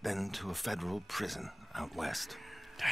then to a federal prison out west. Damn.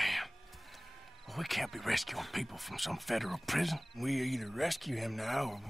Well, We can't be rescuing people from some federal prison. We either rescue him now or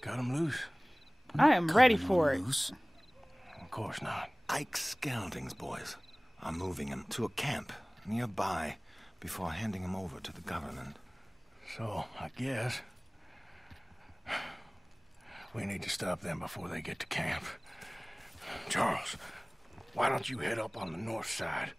cut him loose. I am ready for it. Loose? Of course not. Ike Skelding's boys are moving him to a camp nearby before handing him over to the government. So, I guess... We need to stop them before they get to camp. Charles, why don't you head up on the north side?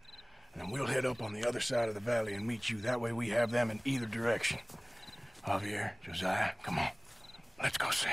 And then we'll head up on the other side of the valley and meet you. That way we have them in either direction. Javier, Hosea, come on. Let's go see.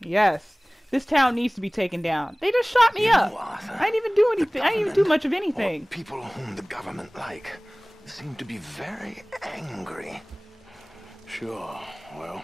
Yes. This town needs to be taken down. They just shot me you, up. Arthur, I didn't even do anything. I didn't even do much of anything. People whom the government like seem to be very angry. Sure. Well,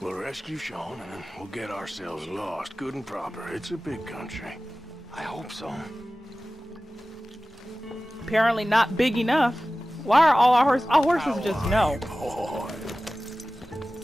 we'll rescue Sean and then we'll get ourselves lost good and proper. It's a big country. I hope so. Apparently not big enough. Why are all our horses? Our horses just no.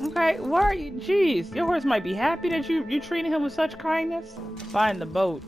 Okay, why are you? Jeez, your horse might be happy that you you treating him with such kindness. Find the boat.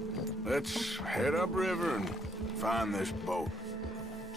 Let's head upriver and find this boat.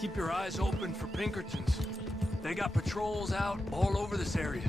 Keep your eyes open for Pinkertons. They got patrols out all over this area.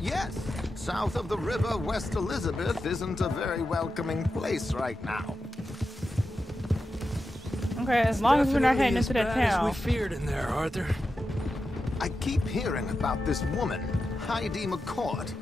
Yes, south of the river, West Elizabeth isn't a very welcoming place right now. Okay, as long as we're not heading into that bad as we feared in there, Arthur. I keep hearing about this woman, Heidi McCourt.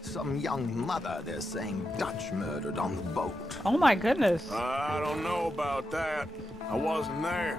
Some young mother, they're saying, Dutch murdered on the boat. Oh my goodness. I don't know about that. I wasn't there.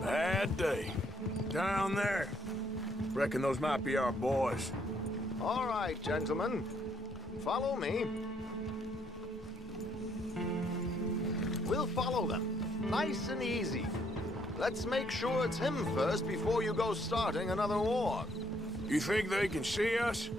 Bad day. Down there. Reckon those might be our boys. All right, gentlemen. Follow me. We'll follow them. Nice and easy. Let's make sure it's him first before you go starting another war. You think they can see us?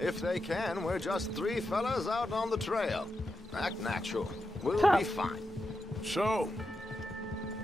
If they can, we're just three fellas out on the trail. Act natural. We'll Huh. be fine. So,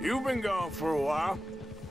you've been gone for a while.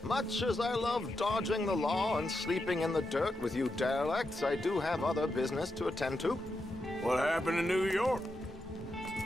Much as I love dodging the law and sleeping in the dirt with you derelicts, I do have other business to attend to. What happened in New York?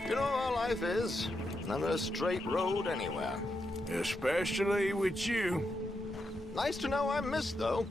You know how life is. Never a straight road anywhere. Especially with you. Nice to know I'm missed, though.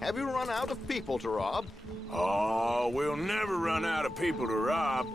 Have you run out of people to rob? Oh, we'll never run out of people to rob.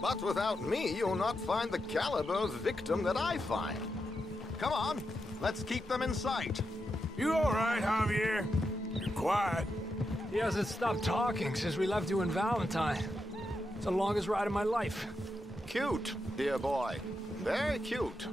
But without me, you'll not find the caliber of victim that I find. Come on, let's keep them in sight. You all right, Javier? You're quiet. He hasn't stopped talking since we left you in Valentine. It's the longest ride of my life. Cute, dear boy. Very cute.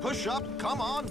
Push up, come on.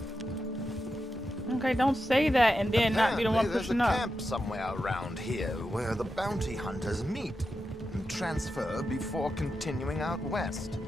Okay, don't say that and then not be the one Apparently, pushing there's a camp somewhere around here where the bounty hunters meet and transfer before continuing out west.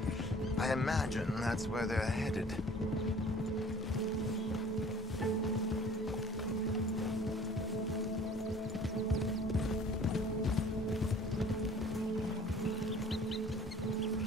I imagine that's where they're headed.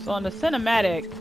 So in the cinematic,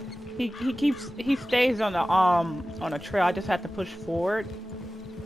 he he keeps he stays on the um on a trail. I just have to push forward,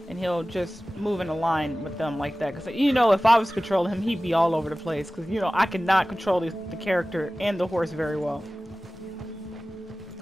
and he'll just move in a line with them like that. Cause you know, if I was controlling him, he'd be all over the place. Cause you know, I cannot control the, the character and the horse very well.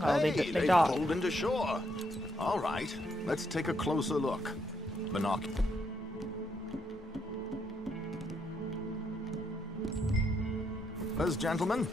Oh, hey, they they dog. pulled into shore. All right, let's take a closer look. Binoc. Those gentlemen.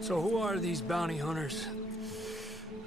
So who are these bounty hunters?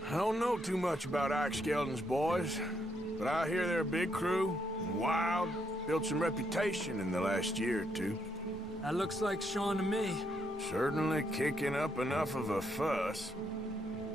I don't know too much about Ike Skelding's boys, but I hear they're a big crew, wild, built some reputation in the last year or two. That looks like Sean to me. Certainly kicking up enough of a fuss.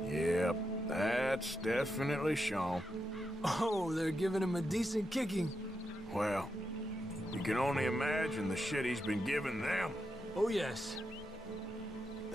Yep, that's definitely Sean. Oh, they're giving him a decent kicking. Well, you can only imagine the shit he's been giving them. Oh, yes.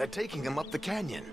They're taking him up the canyon.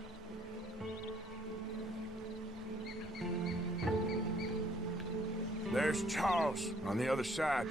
There's Charles on the other side.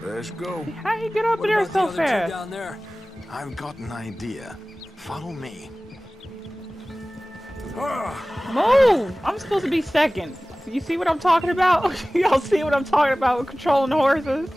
Let's go. How you get up What there so the fast? down there? I've got an idea. Follow me. Move! I'm supposed to be second. You see what I'm talking about? Y'all see what I'm talking about with controlling the horses?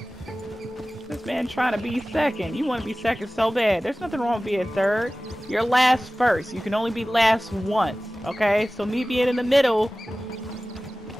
This man trying to be second. You want to be second so bad. There's nothing wrong with being third. You're last first. You can only be last once. Okay? So me being in the middle,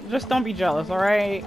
just don't be jealous, alright?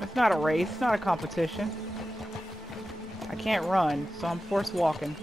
It's not a race. It's not a competition. I can't run, so I'm forced walking.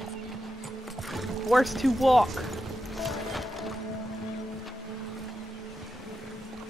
Forced to walk.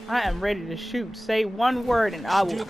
I am ready to shoot. Say one word and I will...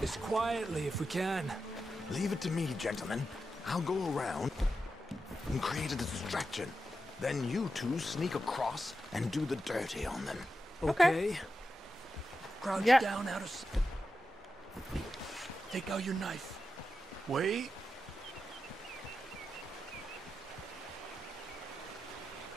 As quietly if we can. Leave it to me, gentlemen. I'll go around and create a distraction. Then you two sneak across and do the dirty on them. Okay. Crouch Yeah. down out of... s- Take out your knife. Wait.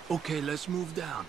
Okay, let's move down.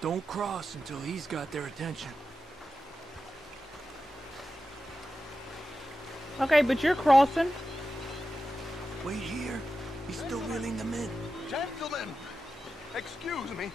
Don't cross until he's got their attention. Okay, but you're crossing. Wait here. He's still reeling them in. Gentlemen, excuse me.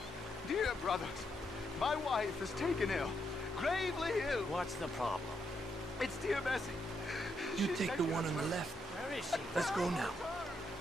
Dear brothers, my wife is taken ill. Gravely ill. What's the problem? It's dear Bessie. You take the one on the left. Where is she? Let's go now.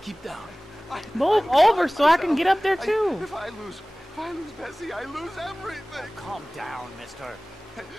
Keep down. I, Move over so I can get up there too. If I lose, if I lose Bessie, I lose everything. Calm down, mister.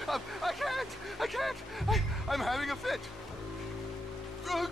I, I can't. I can't. I, I'm having a fit. Uh,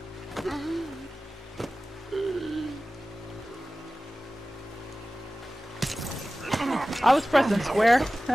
I was pressing square.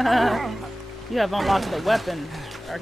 you have unlocked the weapon. Or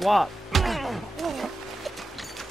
swap.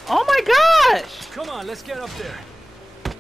Oh my gosh! Come on, let's get up there.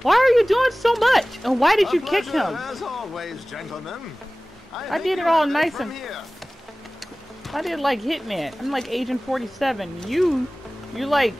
Why are you doing so much? And why did A you kick him? As always, gentlemen. I think did it all nice and- here. I did like Hitman. I'm like Agent 47. You, you like,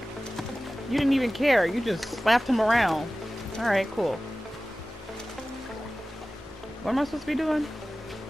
you didn't even care. You just slapped him around. Alright, cool. What am I supposed to be doing?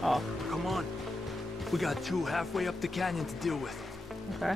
Oh, Come on. We got two halfway up the canyon to deal with. okay.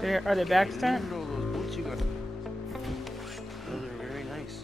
There, are they backs turned? Those boots you got. Those are very nice.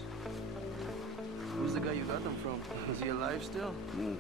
Who's the guy you got them from? Is he alive still? Hmm.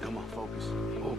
Come on, focus. Oh.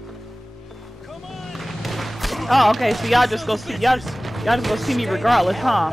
Oh, okay. So y'all just go see y'all, just- y'all just go see me regardless, huh?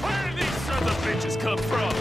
Where did these sons of bitches come from?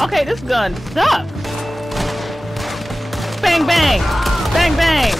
Okay, this gun sucks. Bang bang, bang bang,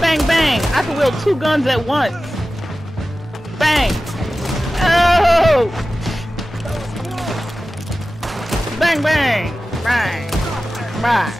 bang bang. I can wield two guns at once. Bang. Bang bang, bang, bang.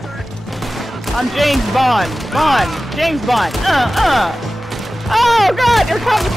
I'm James Bond. Bond. James Bond. Uh uh. Oh God, they're coming.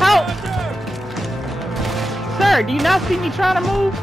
How? Sir, do you not see me trying to move?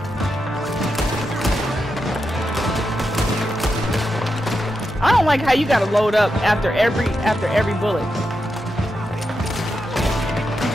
I don't like how you gotta load up after every after every bullet.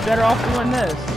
Better off doing this.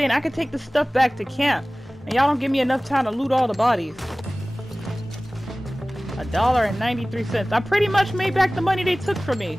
Understand. I could take this stuff back to camp, and y'all don't give me enough time to loot all the bodies. A dollar and 93 cents. I pretty much made back the money they took from me.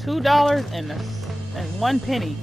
Two dollars and and one penny.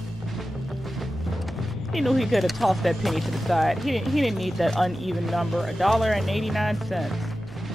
He knew he could have tossed that penny to the side. He didn't, he didn't need that uneven number. A dollar and 89 cents.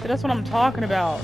So that's what I'm talking about.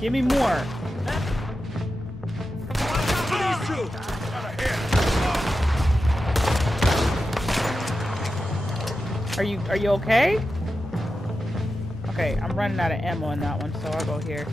Give me more. Are you are you okay? Okay, I'm running out of ammo on that one, so I'll go here.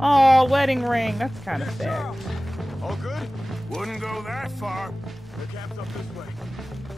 Oh, wedding ring. That's kind of sad. All good? Wouldn't go that far. The camp's up this way.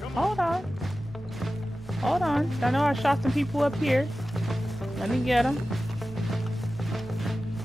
Come Hold on. Hold on. I know I shot some people up here. Let me get them.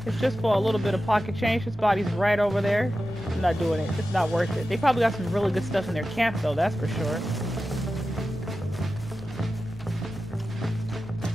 It's just for a little bit of pocket change. This body's right over there. I'm not doing it. It's not worth it. They probably got some really good stuff in their camp, though. That's for sure.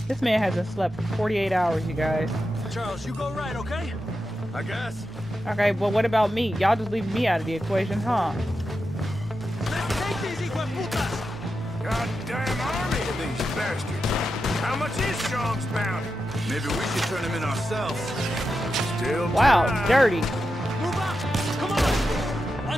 This man hasn't slept 48 hours, you guys. Charles, you go right, okay? I guess. Okay, well, what about me? Y'all just leave me out of the equation, huh? Let's Take these putas! Goddamn army of these bastards. How much is Sean's bounty? Maybe we should turn him in ourselves. Still Wow, time. dirty.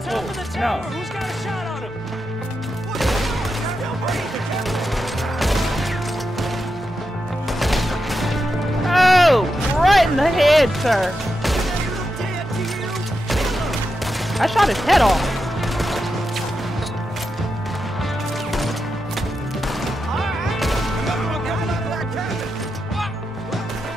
Move up! Come on! On top of the tower! no. Who's got a shot on him? Oh, right in the head, sir. I shot his head off.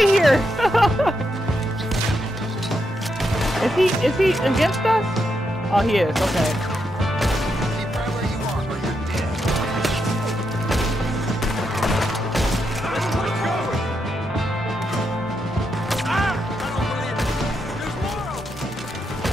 Guy right here? is he is he against us? Oh, he is. Okay.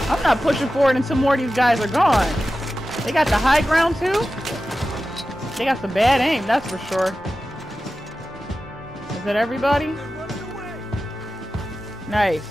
I'm not pushing forward until more of these guys are gone. They got the high ground too? They got some bad aim, that's for sure. Is that everybody? Nice.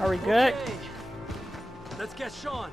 Are we good? Let's get Sean.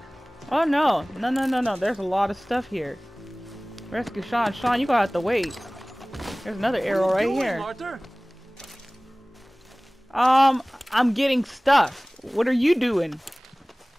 Oh no. No, no, no, no. There's a lot of stuff here. Rescue Sean. Sean, you gotta have to wait. There's another arrow right here. Arthur? Um, I'm getting stuff. What are you doing?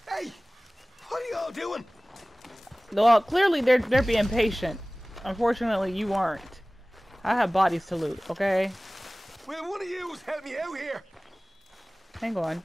Hey! What are y'all doing? Well, clearly they're they're being patient. Unfortunately, you aren't. I have bodies to loot, okay? Will one of you help me out here? Hang on.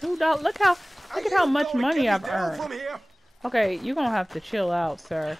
Two dollars. Look how look at how much money I've earned. from here? Okay, you're gonna have to chill out, sir.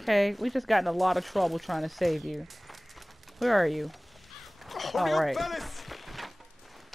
Okay, we just got in a lot of trouble trying to save you. Where are you? Oh, Alright.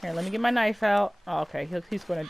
Here, let me get my knife out. Oh, okay, he's, he's gonna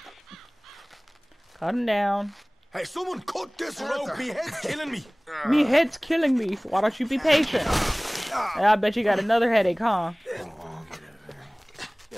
cut him down. Hey, someone cut this rope! Me head's killing me! Me head's killing me. Why don't you be patient? Ah. I bet you got another headache, huh?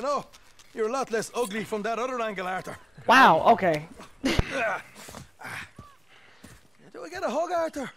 You know, you're a lot less ugly from that other angle, Arthur. Wow, okay. Do I get a hug, Arthur?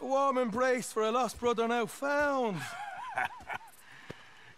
A warm embrace for a lost brother now found.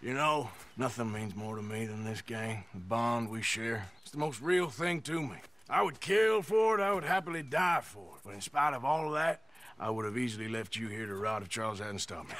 you know, nothing means more to me than this gang, the bond we share. It's the most real thing to me. I would kill for it, I would happily die for it. But in spite of all of that, I would have easily left you here to rot if Charles hadn't stopped me.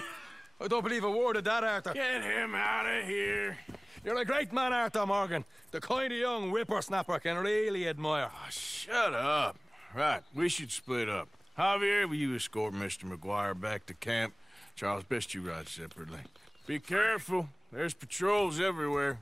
I don't believe a word of that, Arthur. Get him out of here. You're a great man, Arthur Morgan. The kind of young whippersnapper can really admire. Ah, shut up. Right, we should split up. Javier, will you escort Mr. MacGuire back to camp? Charles, best you ride separately. Be careful. There's patrols everywhere.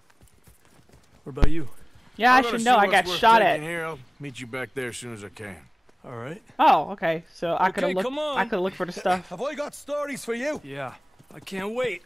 What about you? Yeah, I I'm gonna should know. I got shot at. Here, I'll meet you back there as soon as I can. All right. Oh, okay. So I could Okay, have looked. come on. I could have looked for the stuff. Have I got stories for you? Yeah, I can't wait.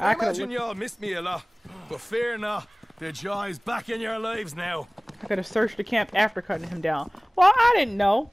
I I imagine y'all missed me a lot, but fear not. The joy is back in your lives now. I could have searched the camp after cutting him down. Well, I didn't know.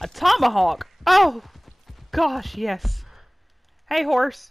A tomahawk. Oh, gosh, yes. Hey, horse.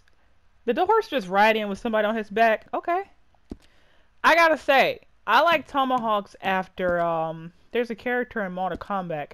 Did the horse just ride in with somebody on his back? Okay. I gotta say, I like tomahawks after, um, there's a character in Mortal Kombat.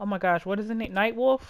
Oh my gosh, what is his name? Nightwolf?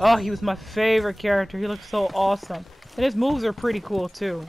Oh, he was my favorite character. He looks so awesome. And his moves are pretty cool, too.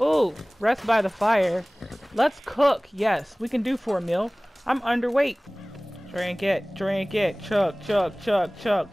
Ooh, rest by the fire. Let's cook. Yes, we can do for a meal. I'm underweight. Drink it, drink it. Chug, chug, chug, chug.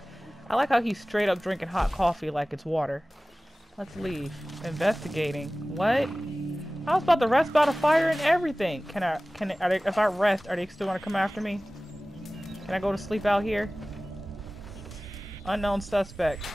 I like how he's straight up drinking hot coffee like it's water. Let's leave. Investigating. What? I was about to rest by the fire and everything. Can I, can I, if I rest, are they still gonna come after me? Can I go to sleep out here? Unknown suspect.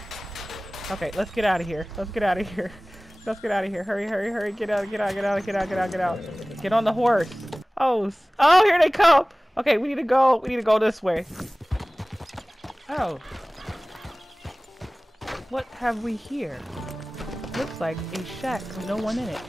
Okay, let's get out of here. Let's get out of here. Let's get out of here. Hurry, hurry, hurry. Get out, get out, get out, get out, get out, get out. Get on the horse. Oh, oh, here they come. Okay, we need to go. We need to go this way. Oh. What have we here? Looks like a shack with no one in it.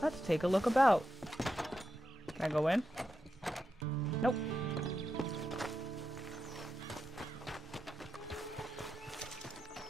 Let's take a look about. Can I go in? Nope.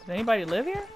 Does anybody live here?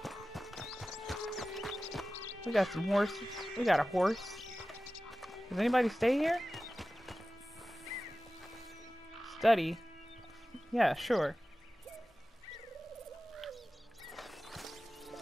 We got some horses. We got a horse. Does anybody stay here? Study. Yeah, sure.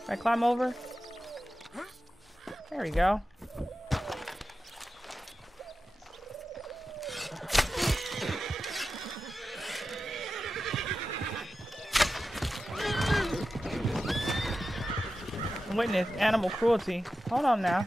Can I climb over? There we go. Witness animal cruelty. Hold on now.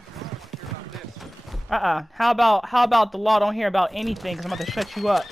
Uh-uh. How about how about the law don't hear about anything because I'm about to shut you up.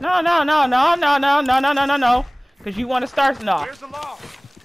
No, no, no, no, no, no, no, no, no, no, no. Because you want to start no. Here's the law.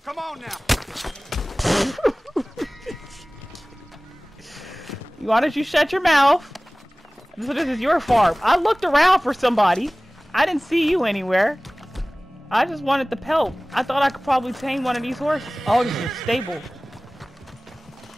Come on now. Why don't you shut your mouth? So this is your farm. I looked around for somebody. I didn't see you anywhere. I just wanted the pelt. I thought I could probably tame one of these horses. Oh, this is stable.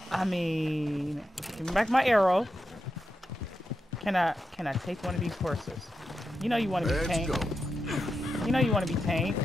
I mean, give me back my arrow. Can I can I take one of these horses? You know you want to be tamed. You know you want to be tamed.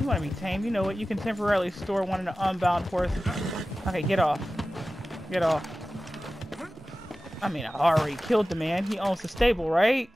You want to be tamed. You know what? You can temporarily store one of the unbound horses. Okay, get off. Get off. I mean, I already killed the man. He owns the stable, right?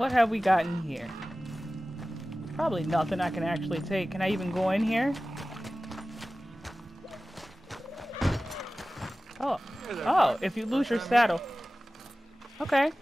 What have we got in here? Probably nothing I can actually take. Can I even go in here? Oh. Oh, if you lose your saddle. Okay.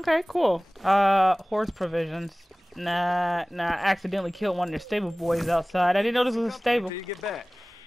Okay, cool. Uh, horse provisions. Nah, nah, I accidentally killed one of their stable boys outside. I didn't know this was a stable.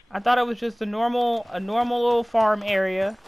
I thought it was just a normal, a normal little farm area.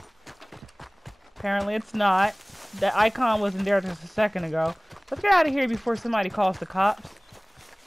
Apparently it's not. The icon wasn't there just a second ago. Let's get out of here before somebody calls the cops.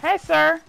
Hey, sir.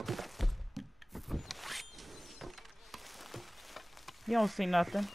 You don't see nothing.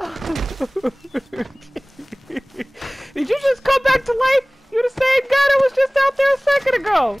Did you just come back to life? You the same guy that was just out there a second ago.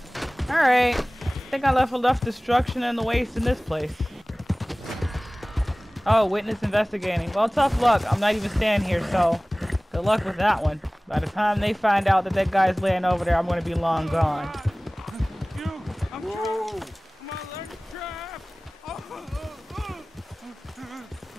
Alright. I think I left enough destruction and the waste in this place. Oh, witness investigating. Well, tough luck. I'm not even standing here, so good luck with that one. By the time they find out that that guy's laying over there, I'm going to be long gone.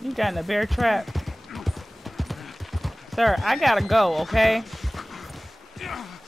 You got in a bear trap. Sir, I gotta go, okay?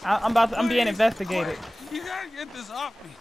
I am about to, I'm being investigated. You gotta get this off me.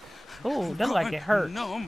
Ooh, doesn't like it hurt. No,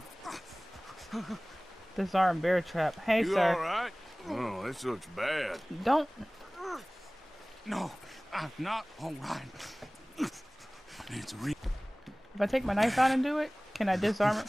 Disarm bear trap. Hey, you sir. all right? Oh, this looks bad. Don't. No, I'm not all right. It's real. If I take my knife out and do it, can I disarm it?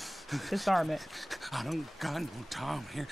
Disarm it. I don't got no time here.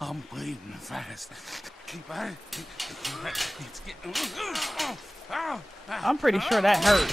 I'm bleeding fast. Keep at it. It's getting. I'm pretty sure that hurt.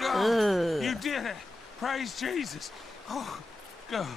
Oh. You did it. Praise Jesus. Oh, God.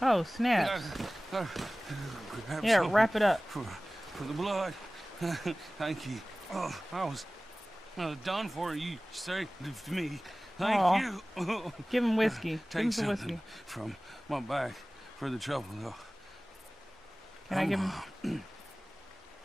Oh, snap. Uh, Yeah, wrap it up. For, for the blood. Thank you. Oh, I was uh, done for you saved me. Thank Aw. you. Give him whiskey. Give Take him some whiskey. from my back for the trouble, though. Can I give him?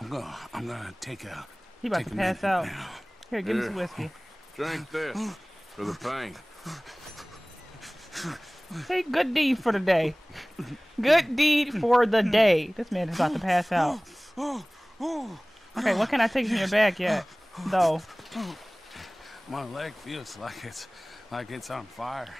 I'm gonna, I'm gonna take a. He about to pass out. now. Here, give him some whiskey. Drink this for the pain. Say good deed for the day. Good deed for the day. This man is about to pass out. Okay, what can I take from your bag yet? Though. my leg feels like it's, like it's on fire.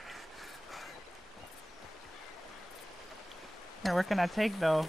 Here, what can I take though?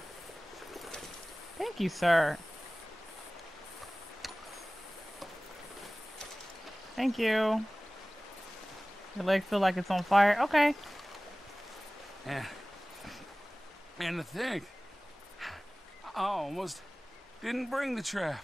Thank you, sir. Thank you. Your leg feel like it's on fire. Okay. And, and to think, I almost didn't bring the trap.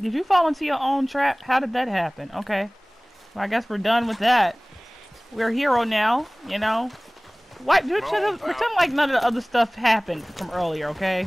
Did you fall into your own trap? How did that happen? Okay. Well, I guess we're done with that. We're a hero now, you know? What? Pretend, pretend like none of the other stuff happened from earlier, okay?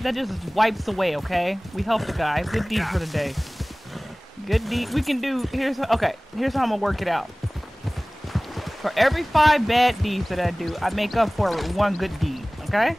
That just wipes away, okay? We helped the guy. Good deed for the day. Good deed. We can do. Here's okay. Here's how I'm gonna work it out. For every five bad deeds that I do, I make up for one good deed. Okay?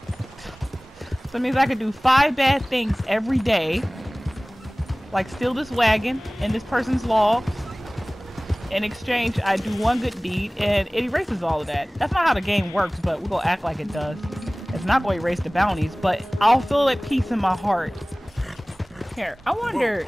So that means I can do five bad things every day, like steal this wagon and this person's logs. In exchange, I do one good deed, and it erases all of that. That's not how the game works, but we're gonna act like it does. It's not to erase the bounties, but I'll feel at peace in my heart. Here, I wonder,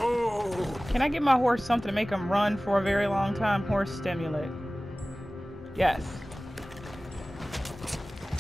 can I get my horse something to make him run for a very long time? Horse stimulant. Yes.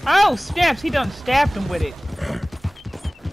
Oh, snaps! He done stabbed him with it.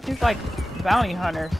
He's like bounty hunters.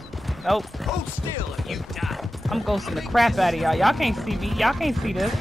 Nope. Hold still you die. I'm ghosting the crap out of y'all. Y'all can't see me. Y'all can't see this.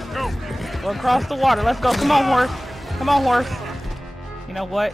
Go across the water. Let's go. Come on, horse. Come on, horse. You know what?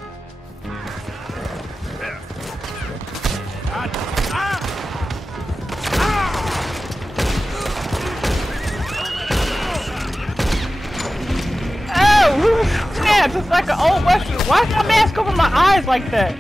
It's like an old western. Why is my mask over my eyes like that?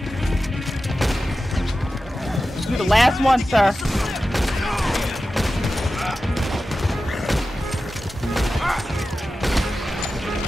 You're the last one, sir.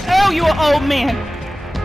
Oh, you an old man.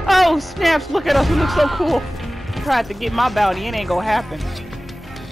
Oh, snaps, look at us. We look so cool. Tried to get my bounty. It ain't gonna happen.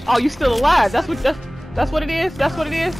Oh, you still alive. That's what that's, that's what it is? That's what it is?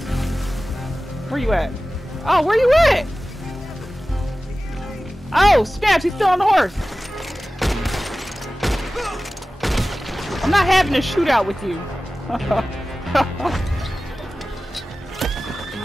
Where you at? Oh, where you at? Oh, snaps, he's still on the horse. I'm not having a shootout with you.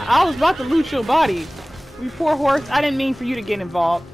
I was about to loot your body. You poor horse. I didn't mean for you to get involved.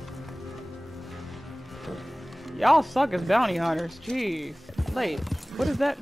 Y'all suck as bounty hunters. Jeez. Wait, what is that?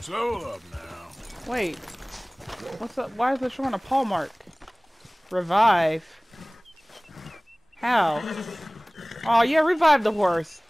Slow up now. Wait. What's up? Why is it showing a paw mark? Revive. How? Oh yeah, revive the horse.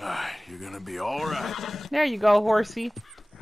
Alright, you're gonna be alright. There you go, horsey.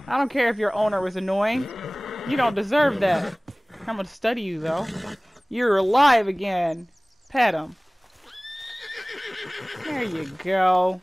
I don't care if your owner was annoying. You don't deserve that. I'm gonna study you though. You're alive again. Pet him. There you go.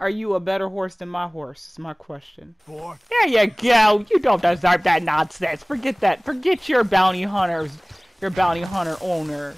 Are you a better horse than my horse? Is my question. Boy. There you go. You don't deserve that nonsense. Forget that. Forget your bounty hunters. Your bounty hunter owner.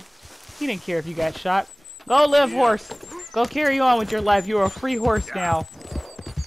He didn't care if you got shot. Go live, horse. Go carry on with your life. You're a free horse now.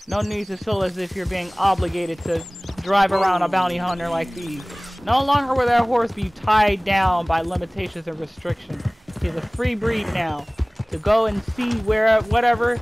No need to feel as if you're being obligated to drive around a bounty hunter like these. No longer will that horse be tied down by limitations and restrictions. He's a free breed now. To go and see where, whatever,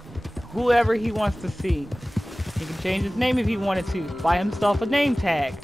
whoever he wants to see. He can change his name if he wanted to. Buy himself a name tag.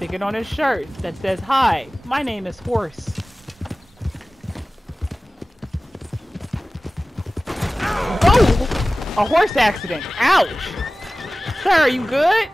Stick it on his shirt that says, Hi, my name is Horse. Oh! A horse accident. Ouch! Sir, are you good?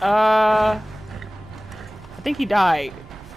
Uh... I think he died.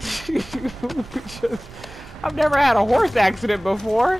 I've never had a horse accident before.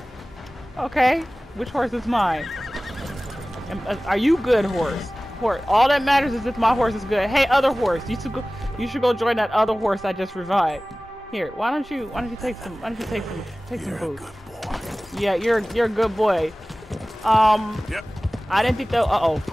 Okay, which horse is mine? Uh, are you good, horse? Horse. All that matters is if my horse is good. Hey, other horse, you should go. You should go join that other horse I just revived. Here, why don't you? Why don't you take some? Why don't you take some? Take you're some food. Yeah, you're you're a good boy. Um. Yep. I didn't think that. Uh oh.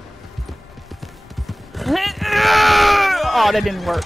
oh, that didn't work.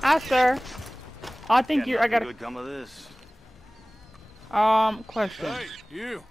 Hi, sir. I think you're. I gotta. Come of this. Um, question. Hey, you.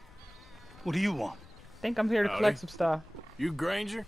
What do you want? think I'm here to Howdy. collect some stuff. You Granger?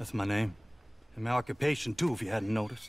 That's my name. And my occupation, too, if you hadn't noticed.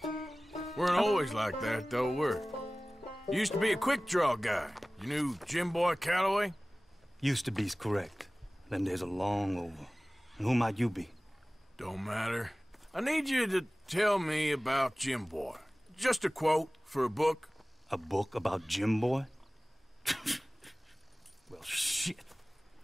Weren't always like that, though, were we? Used to be a quick draw guy. You knew Jim Boy Calloway? Used to be's correct. Them days are long over. And who might you be? Don't matter. I need you to tell me about Jim Boy. Just a quote for a book. A book about Jim Boy? well, shit.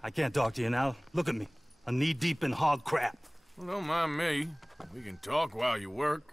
I can't talk to you now. Look at me. I'm knee-deep in hog crap. Well, don't mind me. We can talk while you work.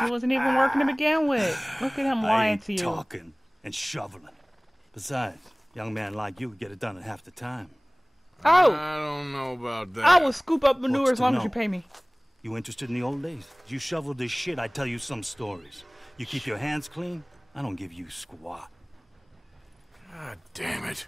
He wasn't even working to begin with. Look at him I lying ain't to you. talking and shoveling. Besides, young man like you could get it done in half the time. Oh! I don't know about that. I will scoop up manure What's as to long as you pay me. You interested in the old days? You shoveled this shit, I tell you some stories. You keep your hands clean, I don't give you squat. God damn it.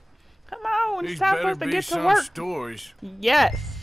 Come on, These it's time for us to get to some work. stories. Yes.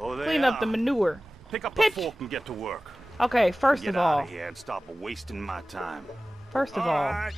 Oh, Clean up the manure. Pick up Pitch. the fork and get to work. Okay, first get of all, Get out of here and stop wasting my time. first of all, Alright.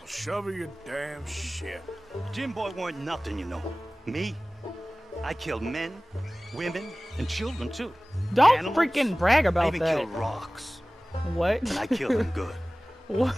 I'll shovel your damn shit. Jim Boy weren't nothing, you know. Me? I killed men, women, and children, too. don't Animals. freaking brag I about even that. killed rocks. What? And I killed them good. What?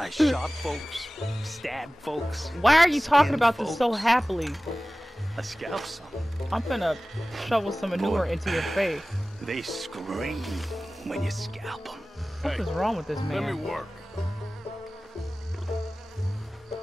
I shot folks, stabbed folks. Why are you talking skinned about this so happily? I scalped some. I'm gonna shovel some manure into your face. They scream when you scalp them. What is wrong with this man? Let me work.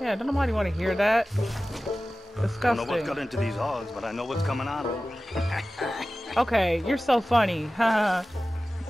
Yeah, don't nobody want to hear that. Disgusting. I don't know what Disgusting. got into these hogs, but I know what's coming out of them. Okay, you're so funny.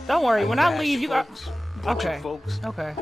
Don't worry, when I Bash leave, you got. folks, butchered Okay. folks. Okay.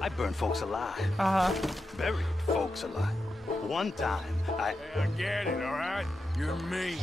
I burned folks alive. Uh huh. Buried folks alive. One time, I... I get it, alright? You're mean.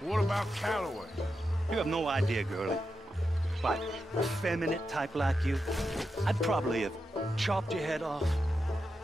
What about Calloway? You have no idea, girlie. But a feminine type like you, I'd probably have chopped your head off,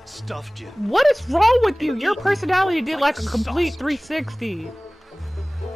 stuffed you. What is wrong with you? Your personality did like a complete 360.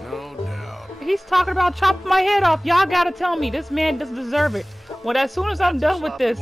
No doubt. He's talking about chopping my head off. Y'all gotta tell me this man doesn't deserve it. Well, as soon as I'm done with this,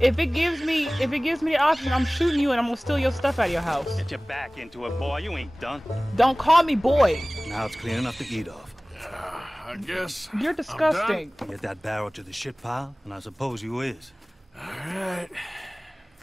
if it gives me if it gives me the option, I'm shooting you and I'm gonna steal your stuff out of your house. Get your back into it, boy. You ain't done. Don't call me boy. Now it's clean enough to eat off. Uh, I guess. You're disgusting. Get that barrel to the shit pile, and I suppose you is. Alright.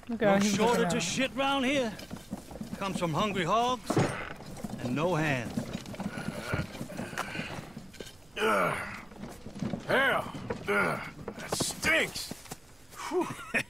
Look No at how he's looking shortage of shit round here. Comes from hungry hogs and no hands. Ugh. Hell. Ugh. That stinks.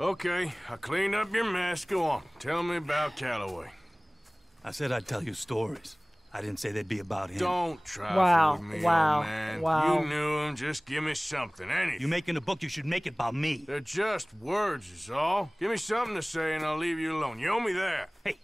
Whew. okay, I cleaned up your mess. Go on. Tell me about Calloway. I said I'd tell you stories. I didn't say they'd be about him. Don't try Wow, with me, wow, old man. wow. You knew him. Just give me something, anything. You're making a book, you should make it about me. They're just words, is all. Give me something to say and I'll leave you alone. You owe me that. Hey,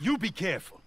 you be careful.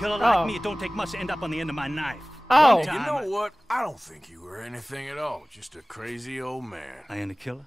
Killer Oh. like me, it don't take much to end up on the end of my knife. Oh. One You know what? I don't think you were anything at all. Just a crazy old man. I ain't a killer?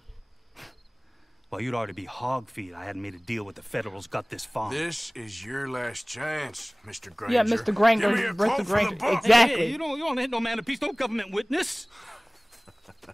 Well, you'd already be hog feed. I hadn't made a deal with the Federals, got this far. This is your last chance, Mr. Granger. Yeah, Mr. Granger, Give me a Mr. quote from the Granger, book. exactly. Hey, you don't, you don't hit no man of peace, no government witness.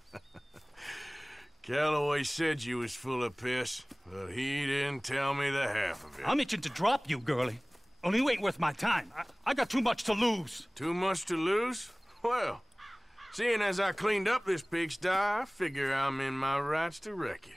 Calloway said you was full of piss, but he didn't tell me the half of it. I'm itching to drop you, girlie. Only you ain't worth my time. I, I got too much to lose. Too much to lose? Well, seeing as I cleaned up this pigsty, I figure I'm in my rights to wreck it.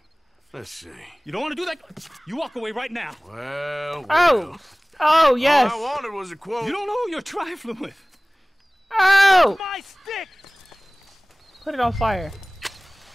Let's see. You don't want to do that? You walk away right now. Well, well. Oh. Oh yes. All I wanted was a quote. You don't know who you're trifling with. Oh. My stick! Put it on fire.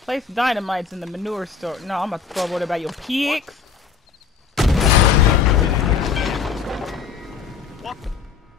Place dynamites in the manure store. No, I'm about to throw what about your pigs.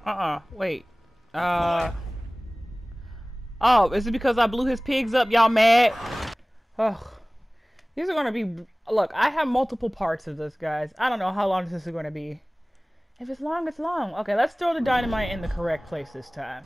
Uh-uh. Wait. Uh. Oh, is it because I blew his pigs up? Y'all mad? Ugh. These are gonna be. Look, I have multiple parts of this, guys. I don't know how long this is gonna be. If it's long, it's long. Okay, let's throw the dynamite in the correct place this time.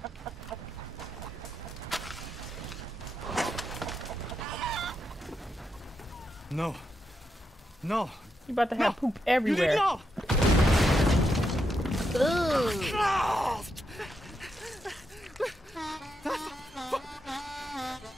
No. No. You about to have poop You everywhere. didn't know.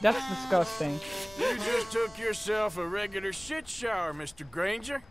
That's disgusting. You just took yourself a regular shit shower, Mr. Granger.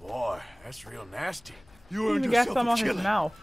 Boy, that's real nasty. You He earned even got yourself some a on his mouth.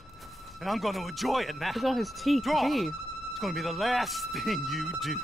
and I'm going to enjoy it now. It's on his teeth. Draw. Jeez. It's going to be the last thing you do.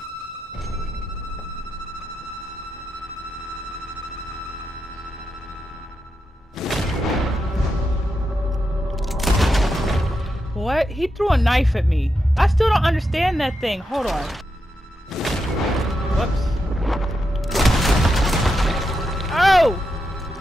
What? He threw a knife at me. I still don't understand that thing. Hold on.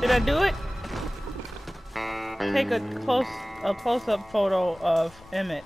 Did I do it? Take a close a close-up photo of Emmet.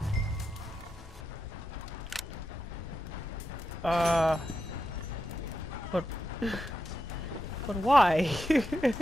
Uh but but why?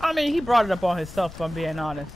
I mean, he brought it up on himself, if I'm being honest.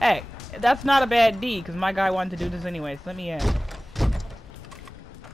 Hey, that's not a bad deed, because my guy wanted to do this anyways. Let me in.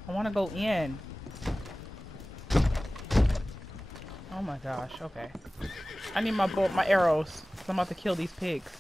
I want to go in. Oh my gosh, okay. I need my bow, my arrows. I'm about to kill these pigs.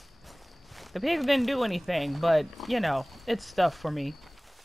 The pigs didn't do anything, but, you know, it's stuff for me.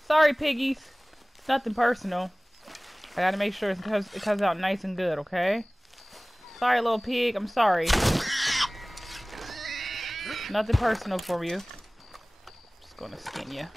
Sorry, piggies. It's Nothing personal. I gotta make sure it comes, it comes out nice and good, okay? Sorry, little pig. I'm sorry. Nothing personal for you. Just gonna skin you.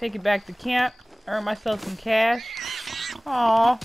Take it back to camp. Earn myself some cash. Aw.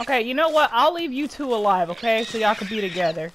Okay, you know what? I'll leave you two alive, okay? So y'all can be together.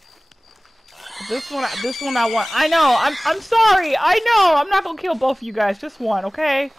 This one, this one I want. I know. I'm, I'm sorry. I know. I'm not gonna kill both of you guys. Just one, okay?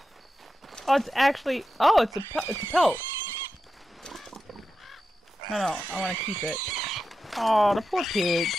Oh, it's actually. Oh, it's a, it's a pelt. No, no. I want to keep it. Oh, the poor pigs.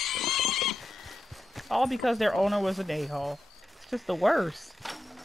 All because their owner was an a-hole. It's just the worst.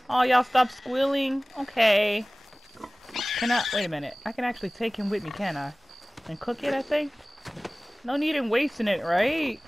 Oh, y'all stop squealing? Okay. Can I- wait a minute. I can actually take him with me, can I? And cook it, I think? No need in wasting it, right?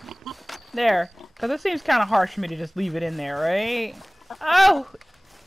There. Because it seems kind of harsh for me to just leave it in there, right? Oh!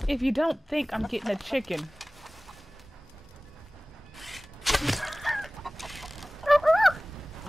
If you don't think I'm getting a chicken.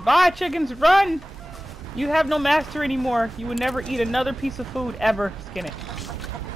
Bye, chickens, run! You have no master anymore. You would never eat another piece of food ever. Skin it.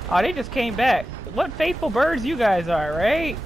Oh, they just came back. What faithful birds you guys are, right?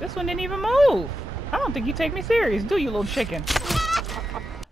This one didn't even move. I don't think you take me serious, do you, little chicken?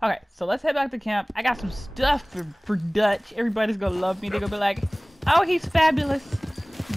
Okay, so let's head back to camp. I got some stuff for, for Dutch. Everybody's gonna love me. They're gonna be like, oh, he's fabulous.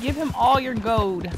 Give him all your gold.